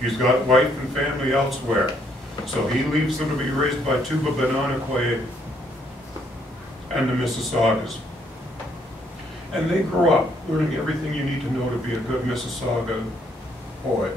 He's got wife and family elsewhere. So he leaves them to be raised by Tuhbenahneequay and the Mississaugas. And they grow up learning everything you need to know to be a good Mississauga boy.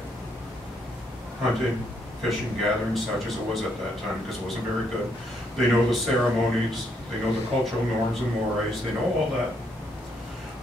Hunting, fishing, gathering, such as it was at that time, because it wasn't very good. They know the ceremonies, they know the cultural norms and mores, they know all that.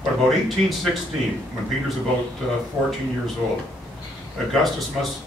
But about 1816, when Peter's about uh, 14 years old, Augustus must,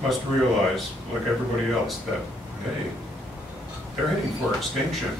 must realize, like everybody else, that, hey, they're heading for extinction.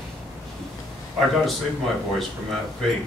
I gotta save my boys from that fate.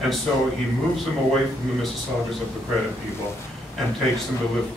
And so he moves them away from the Mississaugas of the Credit people and takes them to live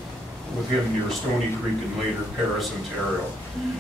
with him near Stoney Creek and later Paris, Ontario.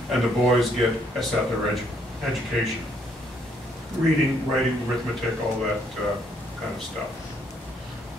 And the boys get a settler edu- education. Reading, writing, arithmetic, all that uh, kind of stuff.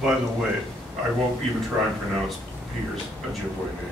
By the way, I won't even try and pronounce Peter's Ojibwe name.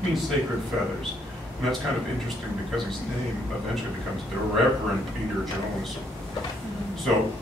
It means sacred feathers. And that's kind of interesting because his name eventually becomes the Reverend Peter Jones. So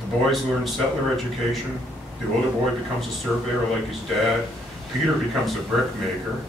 the boys learn settler education. The older boy becomes a surveyor like his dad. Peter becomes a brickmaker,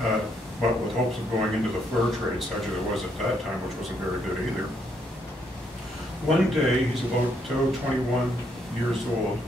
uh, but with hopes of going into the fur trade, such as it was at that time, which wasn't very good either. One day, he's about oh, 21 years old,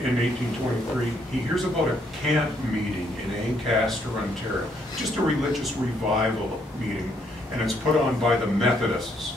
in 1823, he hears about a camp meeting in Ancaster, Ontario, just a religious revival meeting, and it's put on by the Methodists.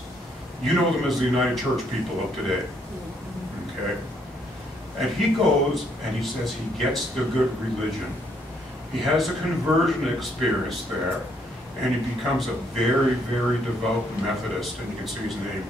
You know them as the United Church people of today, okay? And he goes and he says he gets the good religion. He has a conversion experience there, and he becomes a very, very devout Methodist, and you can see his name,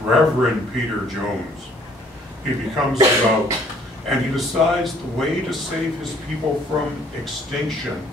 Reverend Peter Jones. He becomes devout, and he decides the way to save his people from extinction,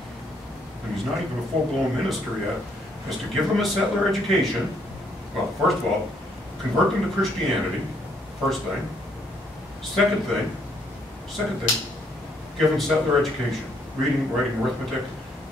and he's not even a full-blown minister yet, is to give them a settler education. Well, first of all, convert them to Christianity, first thing. Second thing, second thing, give them settler education, reading, writing, arithmetic,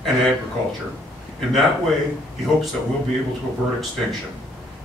and agriculture. In that way, he hopes that we'll be able to avert extinction.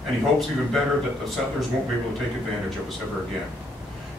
And he hopes even better that the settlers won't be able to take advantage of us ever again.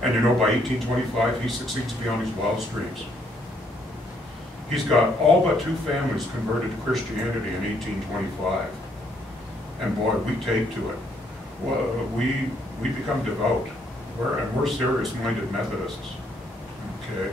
And you know, by 1825, he succeeds beyond his wildest dreams. He's got all but two families converted to Christianity in 1825. And boy, we take to it. Well, we, we become devout. We're, and we're serious-minded Methodists. Okay?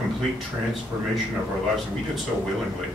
complete transformation of our lives, and we did so willingly.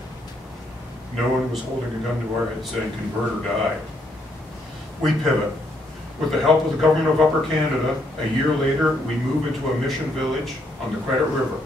No one was holding a gun to our head saying, convert or die. We pivot. With the help of the government of Upper Canada, a year later, we move into a mission village on the Credit River.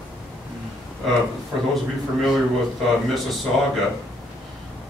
Uh, For those of you familiar with uh, Mississauga,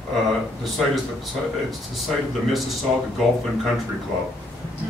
uh, the site is, the it's the site of the Mississauga Golf and Country Club.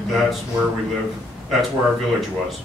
That's where we live, that's where our village was.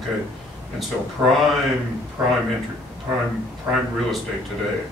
Okay, and so prime, prime entry, prime, prime real estate today,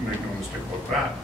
make no mistake about that.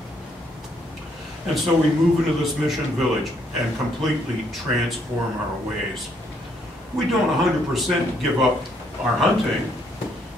And so we move into this mission village and completely transform our ways. We don't hundred percent give up our hunting,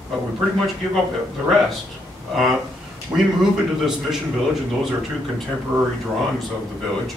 but we pretty much give up the rest. Uh, We move into this mission village, and those are two contemporary drawings of the village.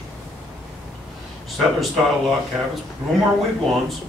Settler-style log cabins, no more wigwams.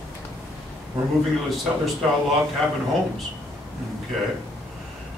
We're moving to the settler-style log cabin homes, okay?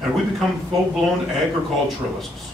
And we become full-blown agriculturalists.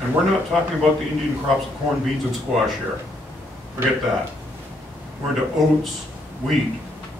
And we're not talking about the Indian crops of corn, beans, and squash here. Forget that. We're into oats, wheat,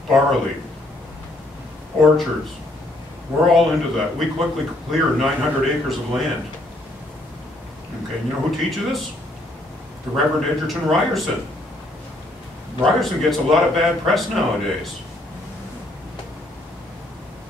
barley, orchards. We're all into that. We quickly clear 900 acres of land. Okay, you know who teaches us? The Reverend Egerton Ryerson. Ryerson gets a lot of bad press nowadays.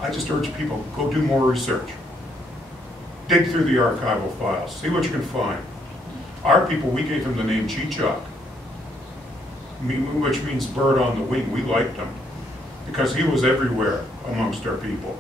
I just urge people, go do more research. Dig through the archival files, see what you can find. Our people, we gave him the name Cheechak, me- which means bird on the wing. We liked him because he was everywhere amongst our people,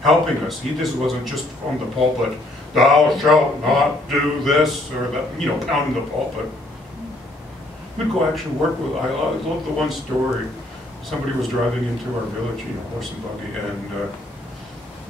helping us. He just wasn't just from the pulpit, thou shalt not do this or that, you know, pounding the pulpit. We'd go actually work with, I love love the one story, somebody was driving into our village, you know, horse and buggy, and uh,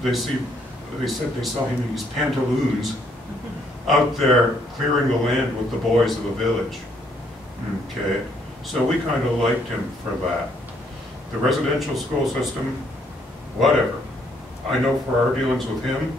they see, they said they saw him in his pantaloons out there clearing the land with the boys of the village. Okay, so we kind of liked him for that. The residential school system, whatever. I know for our dealings with him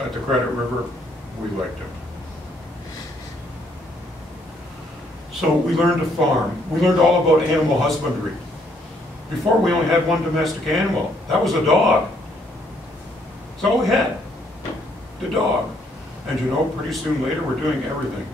at the Credit River, we liked him. So we learned to farm. We learned all about animal husbandry. Before, we only had one domestic animal. That was a dog. That's all we had, the dog. And you know, pretty soon later, we're doing everything.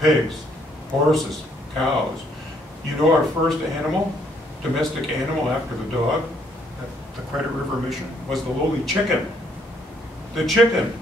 Pigs, horses, cows. You know our first animal, domestic animal after the dog, at the Credit River Mission, was the lowly chicken. The chicken.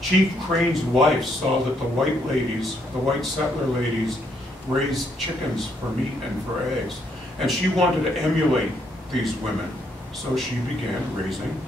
Chief Crane's wife saw that the white ladies, the white settler ladies, raised chickens for meat and for eggs. And she wanted to emulate these women. So she began raising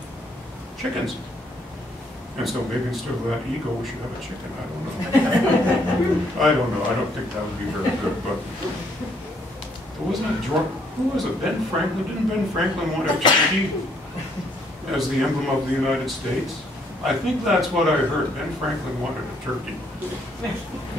chickens. And so maybe instead of that ego, we should have a chicken, I don't know. I don't know, I don't think that would be very good, but. Wasn't it George, who was it, Ben Franklin? Didn't Ben Franklin want a turkey as the emblem of the United States? I think that's what I heard, Ben Franklin wanted a turkey.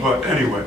But anyway,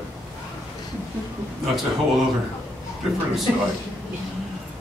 that's a whole other different aside.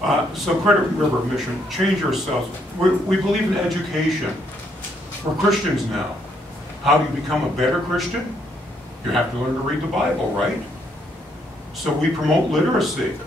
Uh, So Credit River Mission, change yourselves. We, we believe in education. We're Christians now. How do you become a better Christian? You have to learn to read the Bible, right? So we promote literacy.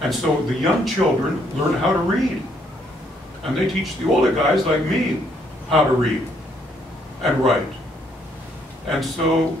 And so the young children learn how to read. And they teach the older guys like me how to read and write. And so,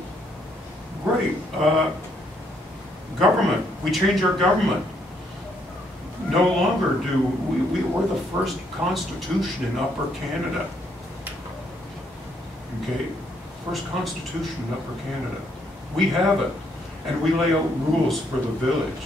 great. Uh, government, we change our government. No longer do, we, we were the first constitution in Upper Canada. Okay, first constitution in Upper Canada. We have it, and we lay out rules for the village.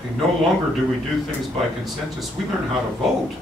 Okay, no longer do we do things by consensus, we learn how to vote.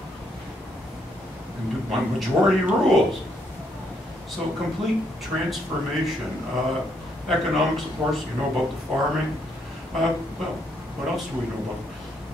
And do by majority rules. So complete transformation. Uh, Economics, of course, you know about the farming. Uh, Well, what else do we know about?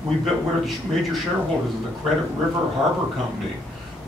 We built, we're the major shareholders of the Credit River Harbor Company.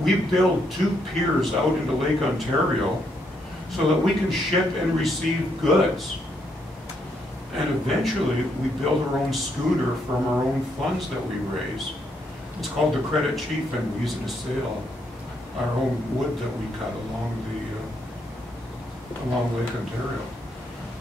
We build two piers out into Lake Ontario so that we can ship and receive goods. And eventually, we build our own schooner from our own funds that we raise. It's called the Credit Chief, and we use it to sail our own wood that we cut along the, uh, along Lake Ontario.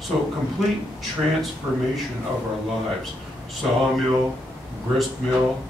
So complete transformation of our lives. Sawmill, grist mill,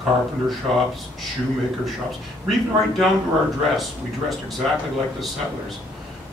carpenter shops, shoemaker shops, even right down to our dress. We dressed exactly like the settlers.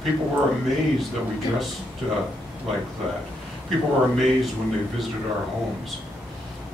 People were amazed that we dressed uh, like that. People were amazed when they visited our homes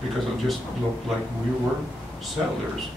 because it just looked like we were settlers.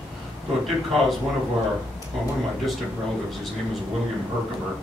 Though it did cause one of our, well, one of my distant relatives, his name was William Herkimer,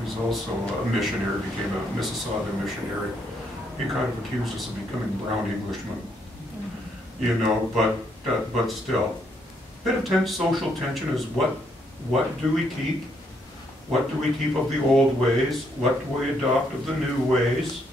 who's also a missionary, became a Mississauga missionary. He kind of accused us of becoming brown Englishmen, you know, but, uh, but still. A bit of tense social tension is what, what do we keep? What do we keep of the old ways? What do we adopt of the new ways?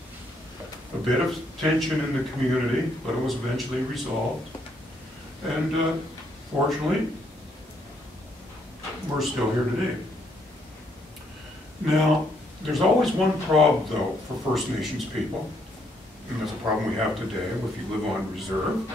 A bit of tension in the community, but it was eventually resolved. And uh, fortunately, we're still here today. Now, there's always one problem, though, for First Nations people, and that's a problem we have today if you live on reserve.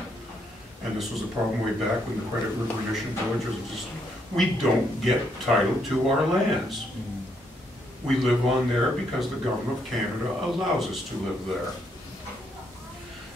And this was a problem way back when the Credit River Mission Villages existed. We don't get title to our lands. Mm-hmm. We live on there because the government of Canada allows us to live there.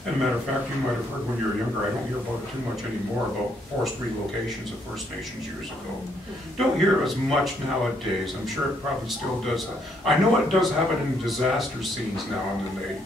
And a matter of fact, you might have heard when you were younger, I don't hear about it too much anymore, about forced relocations of First Nations years ago. Don't hear as much nowadays, I'm sure it probably still does. I know it does happen in disaster scenes now and then they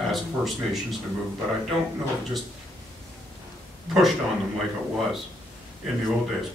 ask First Nations to move, but I don't know if it just pushed on them like it was in the old days.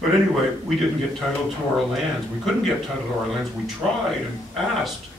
But anyway, we didn't get title to our lands. We couldn't get title to our lands. We tried and asked,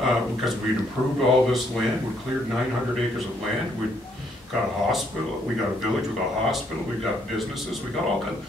uh, because we'd improved all this land. We cleared nine hundred acres of land. We got a hospital, we got a village with a hospital, we got businesses, we got all kinds.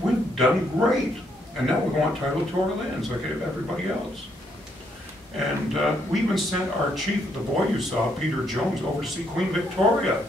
We've done great. And now we want title to our lands like everybody else. And uh, we even sent our chief, the boy you saw, Peter Jones, over to see Queen Victoria.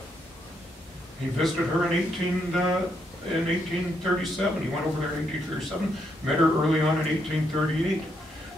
He visited her in 18, uh, in 1837. He went over there in 1837, met her early on in 1838.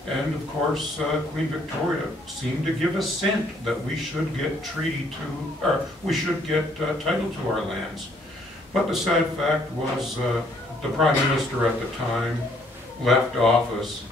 And of course, uh, Queen Victoria seemed to give assent that we should get treaty to, or we should get uh, title to our lands. But the sad fact was uh, the Prime Minister at the time left office,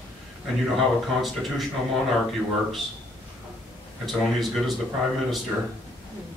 and you know how a constitutional monarchy works. It's only as good as the Prime Minister.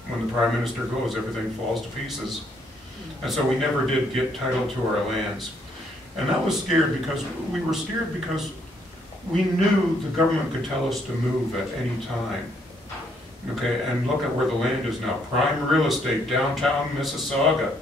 When the Prime Minister goes, everything falls to pieces. And so we never did get title to our lands. And that was scared because, we were scared because we knew the government could tell us to move at any time. Okay, and look at where the land is now, prime real estate, downtown Mississauga.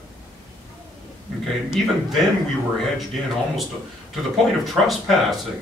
Okay, even then we were hedged in almost to, to the point of trespassing,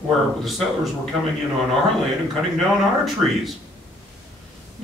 where the settlers were coming in on our land and cutting down our trees.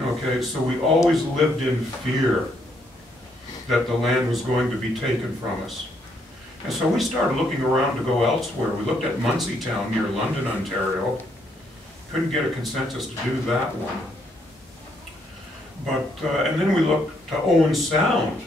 Okay, so we always lived in fear that the land was going to be taken from us. And so we started looking around to go elsewhere. We looked at Muncey Town near London, Ontario. Couldn't get a consensus to do that one. But, uh, and then we looked to Owen Sound.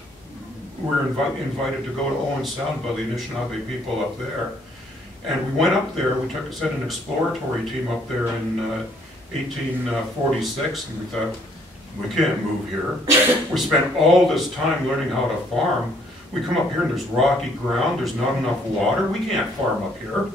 We were invi invited to go to Owen Sound by the Anishinaabe people up there. And we went up there, we took, sent an exploratory team up there in uh, 1846, and we thought, we can't move here. We spent all this time learning how to farm. We come up here and there's rocky ground, there's not enough water, we can't farm up here.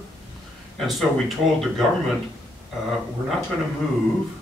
And so we told the government, uh, we're not gonna move,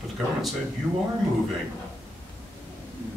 but the government said, you are moving.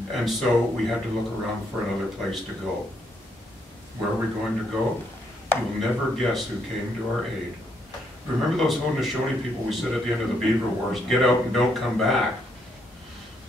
And so we had to look around for another place to go. Where are we going to go? You'll never guess who came to our aid. Remember those Haudenosaunee people we said at the end of the Beaver Wars, get out and don't come back?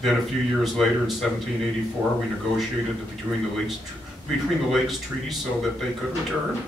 Then a few years later, in 1784, we negotiated the Between the Lakes, Between the Lakes Treaty so that they could return.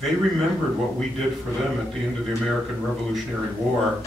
They remembered what we did for them at the end of the American Revolutionary War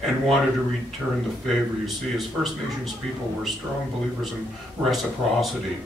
and wanted to return the favor. You see, as First Nations people, we're strong believers in reciprocity.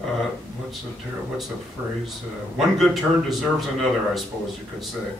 Uh, what's the what's the phrase? Uh, one good turn deserves another, I suppose you could say.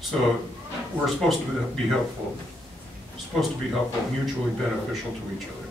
So we're supposed to be helpful, supposed to be helpful, mutually beneficial to each other.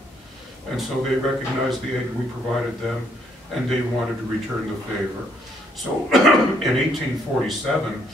And so they recognized the aid we provided them, and they wanted to return the favor. So in 1847,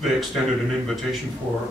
they extended an invitation for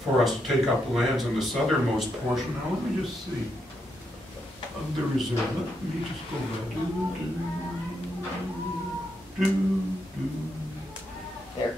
for us to take up lands in the southernmost portion. Now let me just see of the reserve. Let me just go back. Do, do, do, do. There.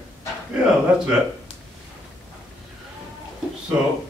Yeah, that's it. So,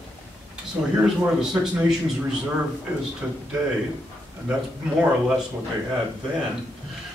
so here's where the Six Nations Reserve is today. And that's more or less what they had then.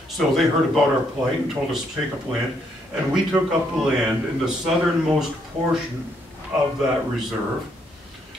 So they heard about our plight and told us to take up land. And we took up the land in the southernmost portion of that reserve.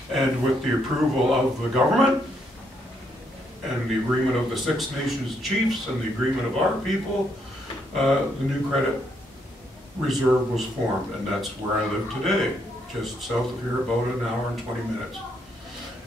And with the approval of the government and the agreement of the Six Nations chiefs and the agreement of our people, uh, the new credit reserve was formed. And that's where I live today, just south of here, about an hour and 20 minutes.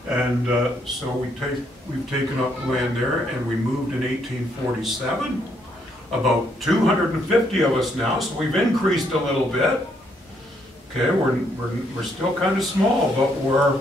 And uh, so we take, we've taken up land there and we moved in 1847. About 250 of us now, so we've increased a little bit. Okay, we're, we're, we're still kind of small, but we're,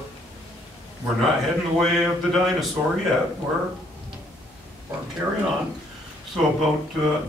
we're not heading the way of the dinosaur yet. We're, we're carrying on. So about, uh,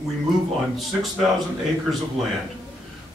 we move on 6,000 acres of land.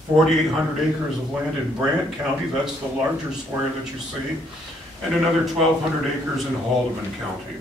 4,800 acres of land in Brant County, that's the larger square that you see, and another 1,200 acres in Haldimand County.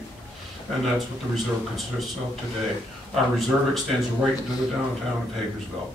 And that's what the reserve consists of today. Our reserve extends right into the downtown of Hagersville.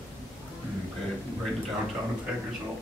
Okay, right into downtown of Hagersville.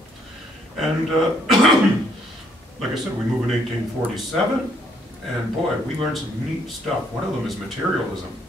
And, uh, like I said, we move in 1847, and boy, we learned some neat stuff. One of them is materialism.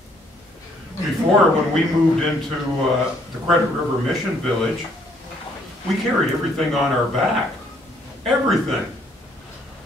Before, when we moved into uh, the Credit River Mission Village, we carried everything on our back, everything.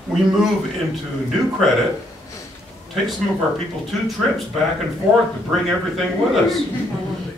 We move into New Credit, take some of our people two trips back and forth to bring everything with us.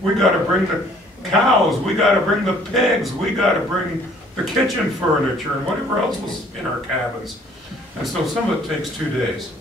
We gotta bring the cows, we gotta bring the pigs, we gotta bring the kitchen furniture and whatever else was in our cabins. And so some of it takes two days.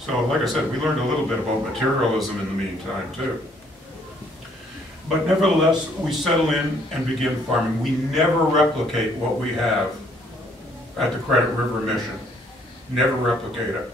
So like I said, we learned a little bit about materialism in the meantime too. But nevertheless, we settle in and begin farming. We never replicate what we have at the Credit River Mission. Never replicate it.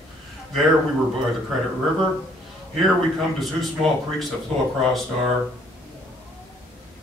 There, we were by the Credit River. Here, we come to two small creeks that flow across our,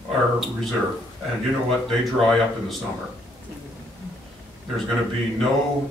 our reserve. And you know what? They dry up in the summer. There's gonna be no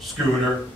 schooner.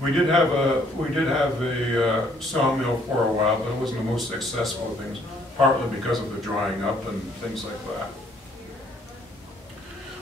We did have a, we did have a uh, sawmill for a while, but it wasn't the most successful of things, partly because of the drying up and things like that.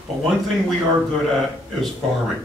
But one thing we are good at is farming.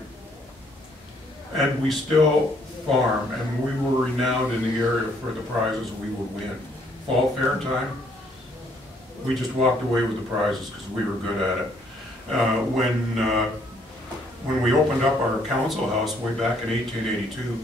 And we still farm, and we were renowned in the area for the prizes we would win. Fall fair time, we just walked away with the prizes because we were good at it. Uh, When, uh, when we opened up our council house way back in 1882,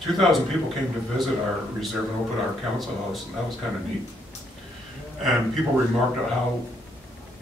2,000 people came to visit our reserve and open our council house, and that was kind of neat. And people remarked how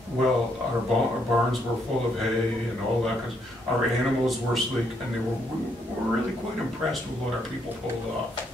well our our barns were full of hay and all that, because our animals were sleek, and they were, we were really quite impressed with what our people pulled off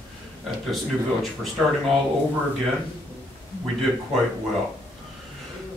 at this new village. For starting all over again, we did quite well.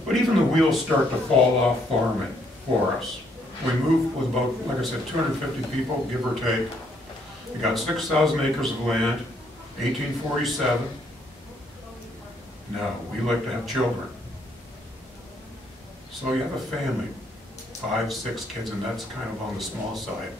But even the wheels start to fall off farming for us. We moved with about, like I said, 250 people, give or take. We got 6,000 acres of land, 1847. Now, we like to have children. So you have a family, five, six kids, and that's kind of on the small side.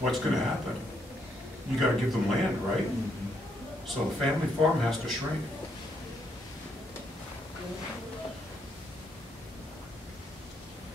What's gonna happen? You gotta give them land, right? Mm-hmm. So the family farm has to shrink.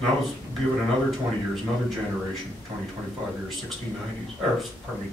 Now let's give it another twenty years, another generation, 20, 25 years, sixteen nineties, or, pardon me,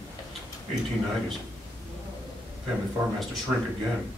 eighteen nineties. Family farm has to shrink again.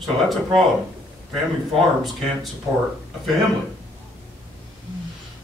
So that's a problem. Family farms can't support a family.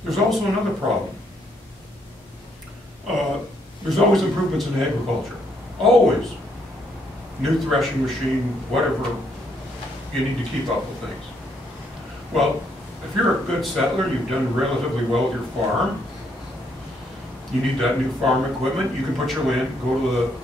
There's also another problem. Uh, There's always improvements in agriculture, always. New threshing machine, whatever, you need to keep up with things. Well, if you're a good settler, you've done relatively well with your farm, you need that new farm equipment, you can put your land, go to the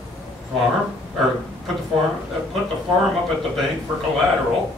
farm, or put the farm, uh, put the farm up at the bank for collateral,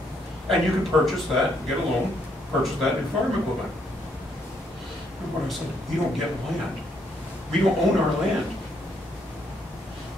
and you can purchase that, get a loan, purchase that new farm equipment. What I said, we don't get land. We don't own our land.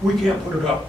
We can't put it up.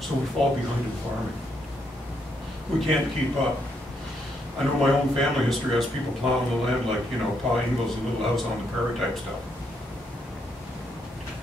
So we fall behind in farming. We can't keep up. I know my own family history has people plowing the land like, you know, Pa Ingalls, little house on the prairie type stuff.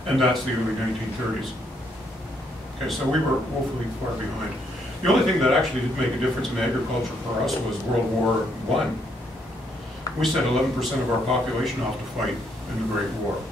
And that's the early nineteen thirties. Okay, so we were woefully far behind. The only thing that actually did make a difference in agriculture for us was World War One. We sent eleven percent of our population off to fight in the Great War.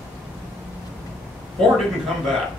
Or didn't come back.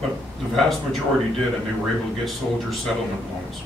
But the vast majority did, and they were able to get soldier settlement loans.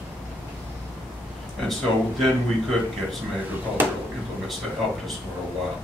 And so then we could get some agricultural implements that helped us for a while.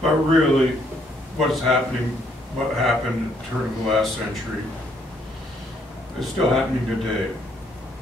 But really, what's happening, what happened turn of the last century, is still happening today.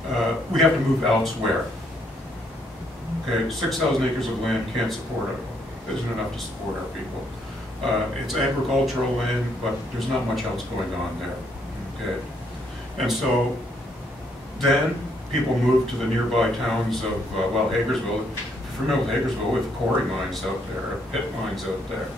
Uh, We have to move elsewhere. Okay, six thousand acres of land can't support it, isn't enough to support our people. Uh, It's agricultural land, but there's not much else going on there, okay? And so then people moved to the nearby towns of, uh, well, Hagersville. If you're familiar with Hagersville, have quarry mines out there, pit mines out there.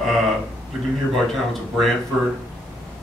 Uh, The nearby towns of Brantford,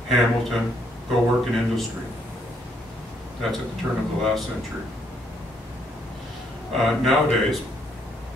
Hamilton, go work in industry. That's at the turn of the last century. Uh, Nowadays,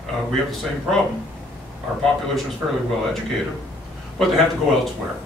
uh, we have the same problem. Our population is fairly well educated, but they have to go elsewhere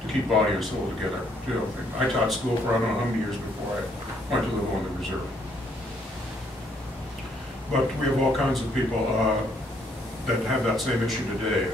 to keep body and soul together. You know, I taught school for I don't know how many years before I went to live on the reserve. But we have all kinds of people uh, that have that same issue today.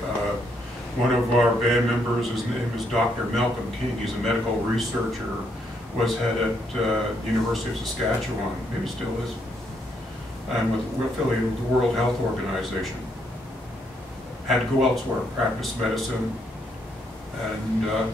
One of our band members, his name is Dr. Malcolm King, he's a medical researcher, was head at uh, University of Saskatchewan, maybe still is, and with, affiliated with the World Health Organization. Had to go elsewhere, practice medicine, and uh,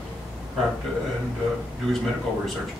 and uh, do his medical research.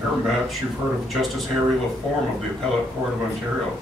Perhaps you've heard of Justice Harry LaForme of the Appellate Court of Ontario,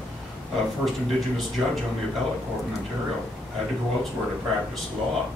uh, first Indigenous judge on the Appellate Court in Ontario. Had to go elsewhere to practice law.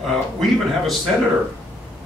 Uh, We even have a senator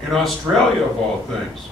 in Australia, of all things.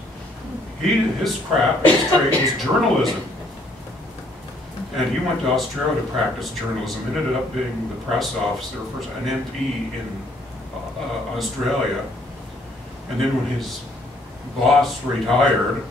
He, his crap, his trade was journalism. And he went to Australia to practice journalism, ended up being the press officer for an MP in uh, uh, Australia. And then when his boss retired,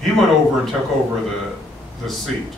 he went over and took over the, the seat.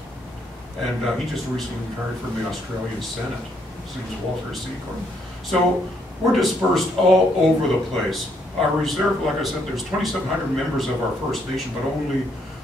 And uh, he just recently retired from the Australian Senate. His name is Walter Secord. So we're dispersed all over the place. Our reserve, like I said, there's 2,700 members of our First Nation, but only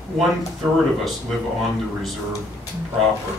one-third of us live on the reserve proper.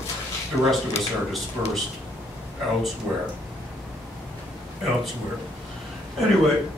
The rest of us are dispersed elsewhere. Elsewhere. Anyway.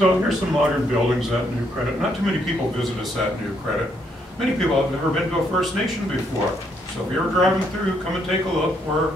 So here's some modern buildings at New Credit. Not too many people visit us at New Credit. Many people have never been to a First Nation before. So if you're driving through, come and take a look. We're,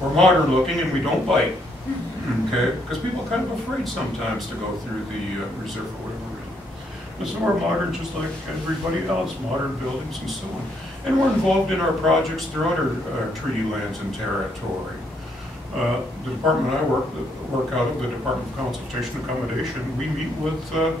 we're modern looking and we don't bite. Okay? Because people are kind of afraid sometimes to go through the uh, reserve for whatever reason. And so we're modern just like everybody else, modern buildings and so on. And we're involved in our projects throughout our uh, treaty lands and territory. Uh, The department I work, work out of, the Department of Consultation and Accommodation, we meet with uh,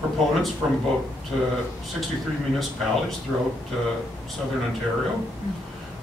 proponents from about uh, 63 municipalities throughout uh, southern Ontario,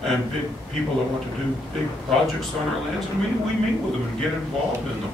and big people that want to do big projects on our lands, and we, we meet with them and get involved in them,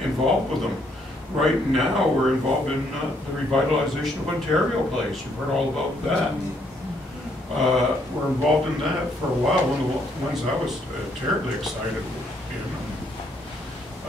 involved with them. Right now, we're involved in uh, the revitalization of Ontario Place, you've heard all about that. Uh, We're involved in that for a while, one of the ones I was uh, terribly excited in.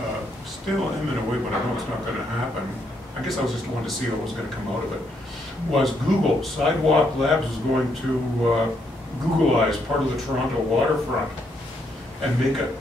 uh, Still am in a way, but I know it's not gonna happen. I guess I was just wanting to see what was gonna come out of it. Was Google, Sidewalk Labs is going to uh, Googleize part of the Toronto waterfront and make a,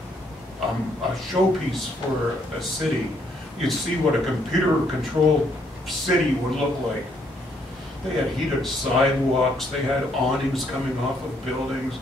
um, a showpiece for a city. You'd see what a computer-controlled city would look like. They had heated sidewalks, they had awnings coming off of buildings.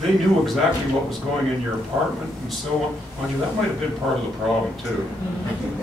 They knew exactly what was going in your apartment and so on. Mind you, that might have been part of the problem too.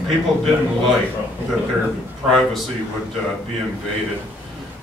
People didn't like that their privacy would uh, be invaded.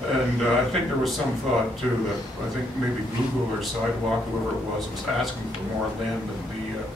And uh, I think there was some thought too that, I think maybe Google or Sidewalk, whoever it was, was asking for more land than the uh,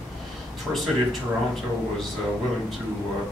First City of Toronto was uh, willing to uh,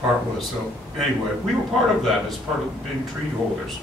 part with. So anyway, we were part of that as part of being tree holders.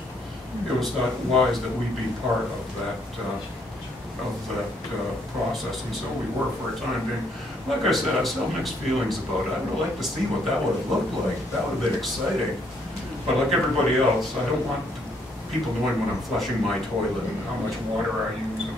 It was not wise that we be part of that, uh, of that uh, process, and so we were for a time being. Like I said, I still have mixed feelings about it. I'd like to see what that would have looked like. That would have been exciting. But like everybody else, I don't want people knowing when I'm flushing my toilet and how much water I use and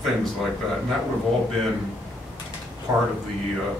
things like that. And that would have all been part of the uh,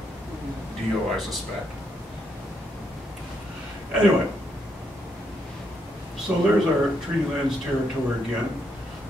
deal, I suspect. Anyway, so there's our treaty lands territory again.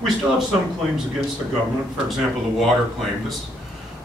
We still have some claims against the government, for example, the water claim. This,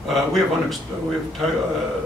uh, we have, unex- we have, uh,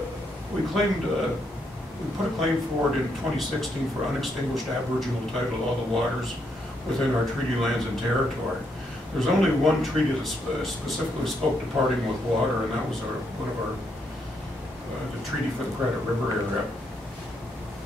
we claimed, uh, we put a claim forward in 2016 for unextinguished aboriginal title to all the waters within our treaty lands and territory. There's only one treaty that sp- specifically spoke to parting with water, and that was our, one of our, uh, the treaty for the Credit River area.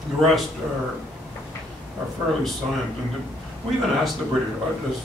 The rest are, are fairly silent, and we even asked the British, uh, does,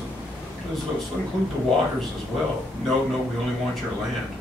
does this include the waters as well? No, no, we only want your land.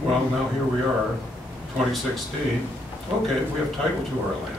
Well, now here we are, 2016, okay, we have title to our lands.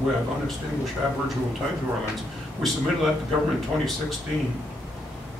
We have unextinguished aboriginal title to our lands. We submitted that to government in 2016,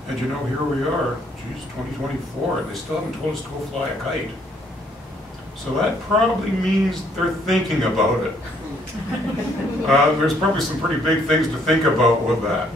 and you know, here we are, geez, 2024, and they still haven't told us to go fly a kite. So that probably means they're thinking about it. Uh, There's probably some pretty big things to think about with that.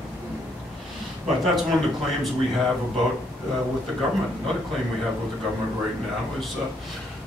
But that's one of the claims we have about, uh, with the government. Another claim we have with the government right now is, uh,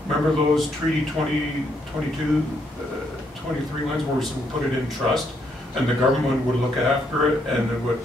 remember those Treaty 20, 22, uh, 23 lands where we put it in trust? And the government would look after it and it would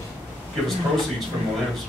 give us proceeds from the lands.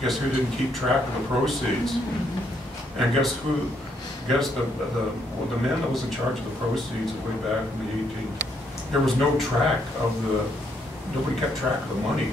Guess who didn't keep track of the proceeds? And guess who, guess the, the, well, the man that was in charge of the proceeds way back in the eighteen, there was no track of the, nobody kept track of the money.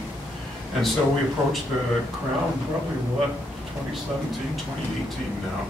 And so we approached the Crown probably what, 2017, 2018 now.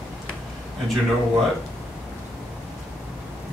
And you know what?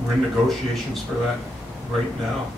We're in negotiations for that right now.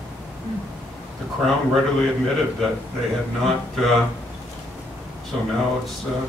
The Crown readily admitted that they had not, uh, so now it's, uh,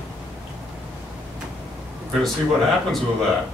we're gonna see what happens with that.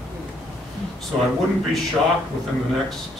So I wouldn't be shocked within the next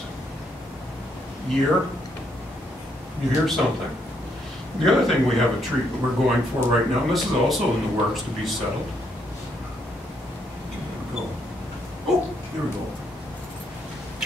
year, you hear something. The other thing we have a treat we're going for right now, and this is also in the works to be settled. Here we go. Oh, here we go.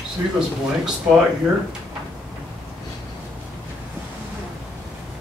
See this blank spot here?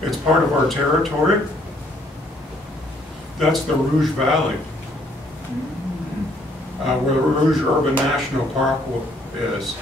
It's part of our territory. That's the Rouge Valley uh, where the Rouge Urban National Park is.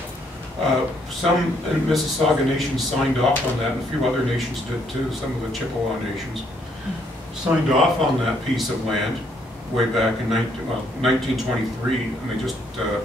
Uh, Some Mississauga nations signed off on that, and a few other nations did too, some of the Chippewa nations. Signed off on that piece of land way back in 19 well, 1923, and they just uh,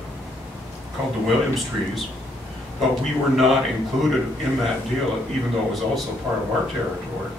called the Williams Treaties. But we were not included in that deal, even though it was also part of our territory.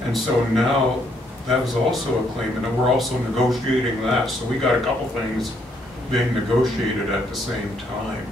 And so now, that is also a claim, and we're also negotiating that, so we got a couple things being negotiated at the same time.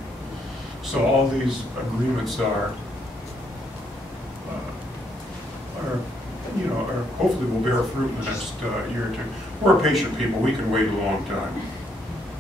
So all these agreements are, uh, are, you know, are, hopefully will bear fruit in the next uh, year or two. We're patient people, we can wait a long time.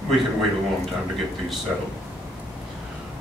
We can wait a long time to get these settled.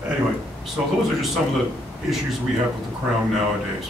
Anyway, so those are just some of the issues we have with the Crown nowadays.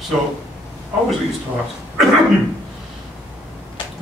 So, always these talks, I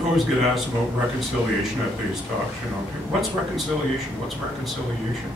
always get asked about reconciliation at these talks, you know, what's reconciliation, what's reconciliation?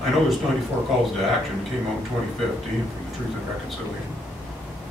I know there's 94 calls to action that came out in 2015 from the Truth and Reconciliation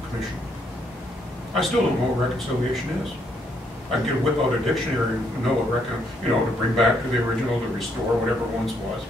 Commission. I still don't know what reconciliation is. I can whip out a dictionary and know what recon, you know, to bring back to the original, to restore whatever once was.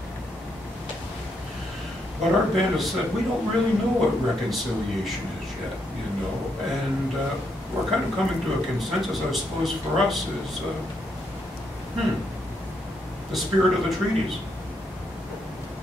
But our band has said, we don't really know what reconciliation is and uh, we're kind of coming to a consensus, I suppose, for us is, uh, hmm, the spirit of the treaties.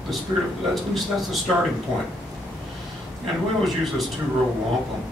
The spirit, of that's, at least that's the starting point. And we always use this two-row wampum.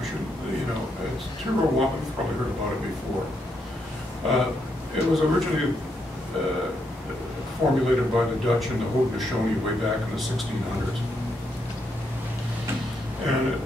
I should, you know, it's two-row wampum, you've probably heard about it before. Uh, It was originally uh, formulated by the Dutch and the Haudenosaunee way back in the 1600s. And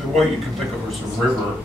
the way you can think of it as a river,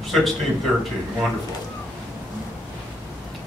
1613, wonderful.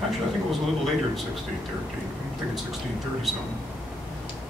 Actually, I think it was a little later than 1613, I think it's 1630 something.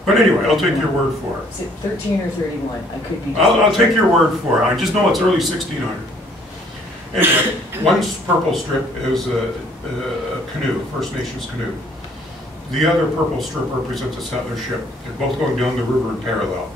But anyway, I'll take your word for it. Is it thirteen or thirty-one? I could be. I'll, I'll take your word for it, I just know it's early 1600. Anyway, one purple strip is a a canoe, First Nations canoe. The other purple strip represents a settler ship. They're both going down the river in parallel,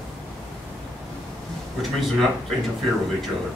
which means they're not interfere with each other.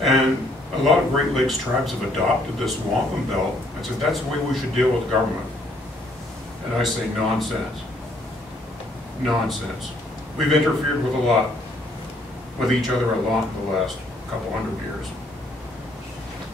And a lot of Great Lakes tribes have adopted this wampum belt and said, that's the way we should deal with government. And I say nonsense. Nonsense. We've interfered with a lot. with each other a lot in the last couple hundred years.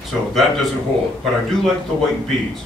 So that doesn't hold, but I do like the white beads.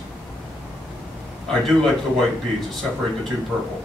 I do like the white beads that separate the two purple.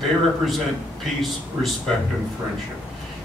They represent peace, respect, and friendship.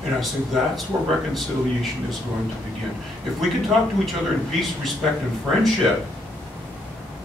And I say that's where reconciliation is going to begin. If we can talk to each other in peace, respect, and friendship,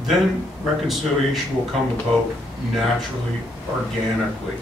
then reconciliation will come about naturally, organically.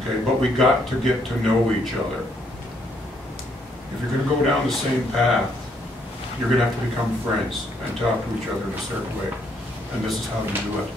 Okay, but we got to get to know each other. If you're gonna go down the same path, you're gonna have to become friends and talk to each other in a certain way. And this is how you do it.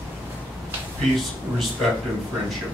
Peace, respect, and friendship.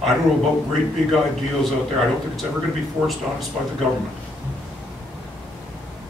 I don't know about great big ideals out there. I don't think it's ever gonna be forced on us by the government.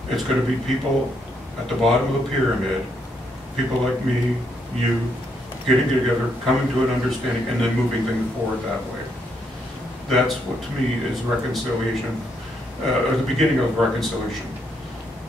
It's gonna be people at the bottom of the pyramid, people like me, you, getting together, coming to an understanding, and then moving things forward that way. That's what to me is reconciliation, uh, or the beginning of reconciliation.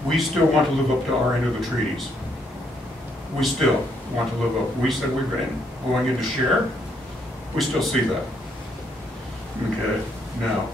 We still want to live up to our end of the treaties. We still want to live up, we said we were in- going into share, we still see that. Okay, now,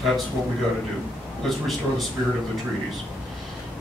that's what we gotta do. Let's restore the spirit of the treaties.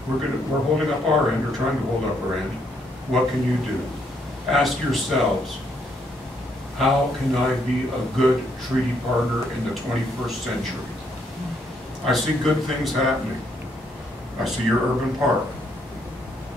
We're gonna, we're holding up our end, or trying to hold up our end. What can you do? Ask yourselves, how can I be a good treaty partner in the 21st century? I see good things happening. I see your urban park.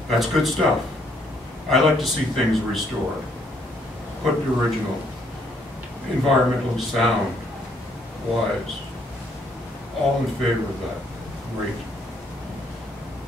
That's good stuff. I like to see things restored. Put the original, environmental sound, wise, all in favor of that. Great.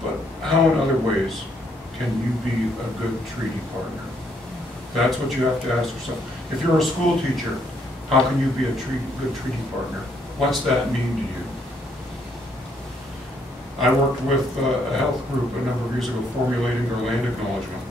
But how in other ways can you be a good treaty partner? That's what you have to ask yourself. If you're a school teacher, how can you be a treaty, good treaty partner? What's that mean to you? I worked with uh, a health group a number of years ago formulating their land acknowledgement.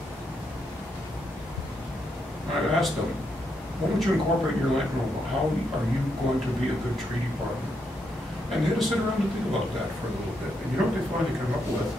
I asked them, what would you incorporate in your land acknowledgement? How are you going to be a good treaty partner? And they had to sit around and think about that for a little bit. And you know what they finally came up with?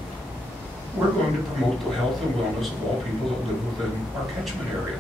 We're going to promote the health and wellness of all people that live within our catchment area.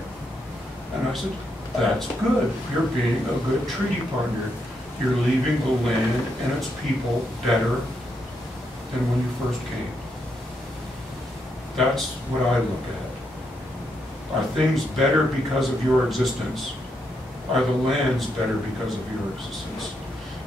And I said, that's good. You're being a good treaty partner. You're leaving the land and its people better than when you first came. That's what I look at. Are things better because of your existence? Are the lands better because of your existence?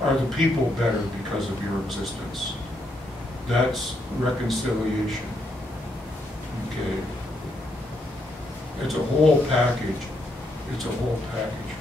Are the people better because of your existence? That's reconciliation. Okay? It's a whole package. It's a whole package.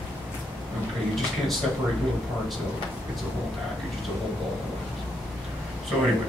Okay, you just can't separate little parts of it. It's a whole package, it's a whole ball of wax. So anyway,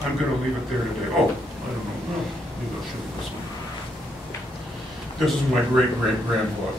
I'm gonna leave it there today. Oh, I don't know, maybe I'll show you this one. This is my great-great-grandfather.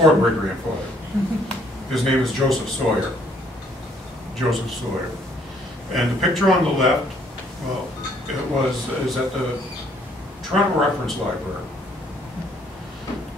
Or great-grandfather. His name is Joseph Sawyer. Joseph Sawyer. And the picture on the left, well, it was, is at the Toronto Reference Library.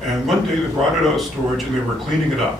And one day they brought it out of storage and they were cleaning it up.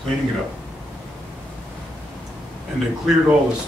Cleaning it up. And they cleared all this,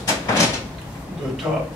the top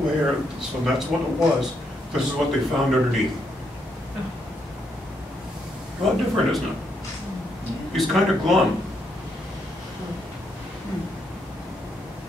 layer, so that's what it was. This is what they found underneath. A lot different, isn't it? He's kind of glum.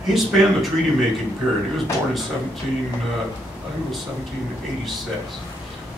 He spanned the treaty-making period. He was born in 17, uh, I think it was 1786.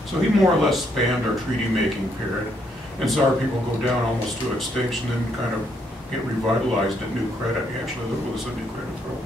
So he more or less spanned our treaty-making period and saw our people go down almost to extinction and kind of get revitalized at New Credit. He actually lived with us at New Credit for.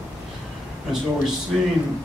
And so he's seen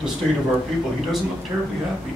the state of our people. He doesn't look terribly happy.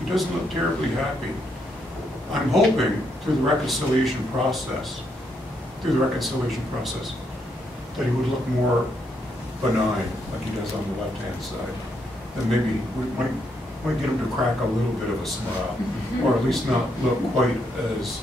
He doesn't look terribly happy. I'm hoping through the reconciliation process, through the reconciliation process, that he would look more benign, like he does on the left-hand side. Then maybe we might, might get him to crack a little bit of a smile, mm-hmm. or at least not look quite as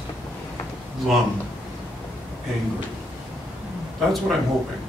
glum, angry. That's what I'm hoping.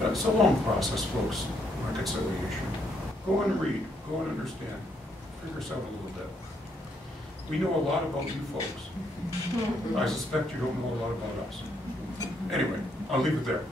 That's a long process, folks, reconciliation. Go and read, go and understand, figure us out a little bit. We know a lot about you folks. I suspect you don't know a lot about us. Anyway, I'll leave it there.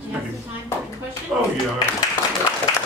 Do you have the time for the question? Oh, yeah.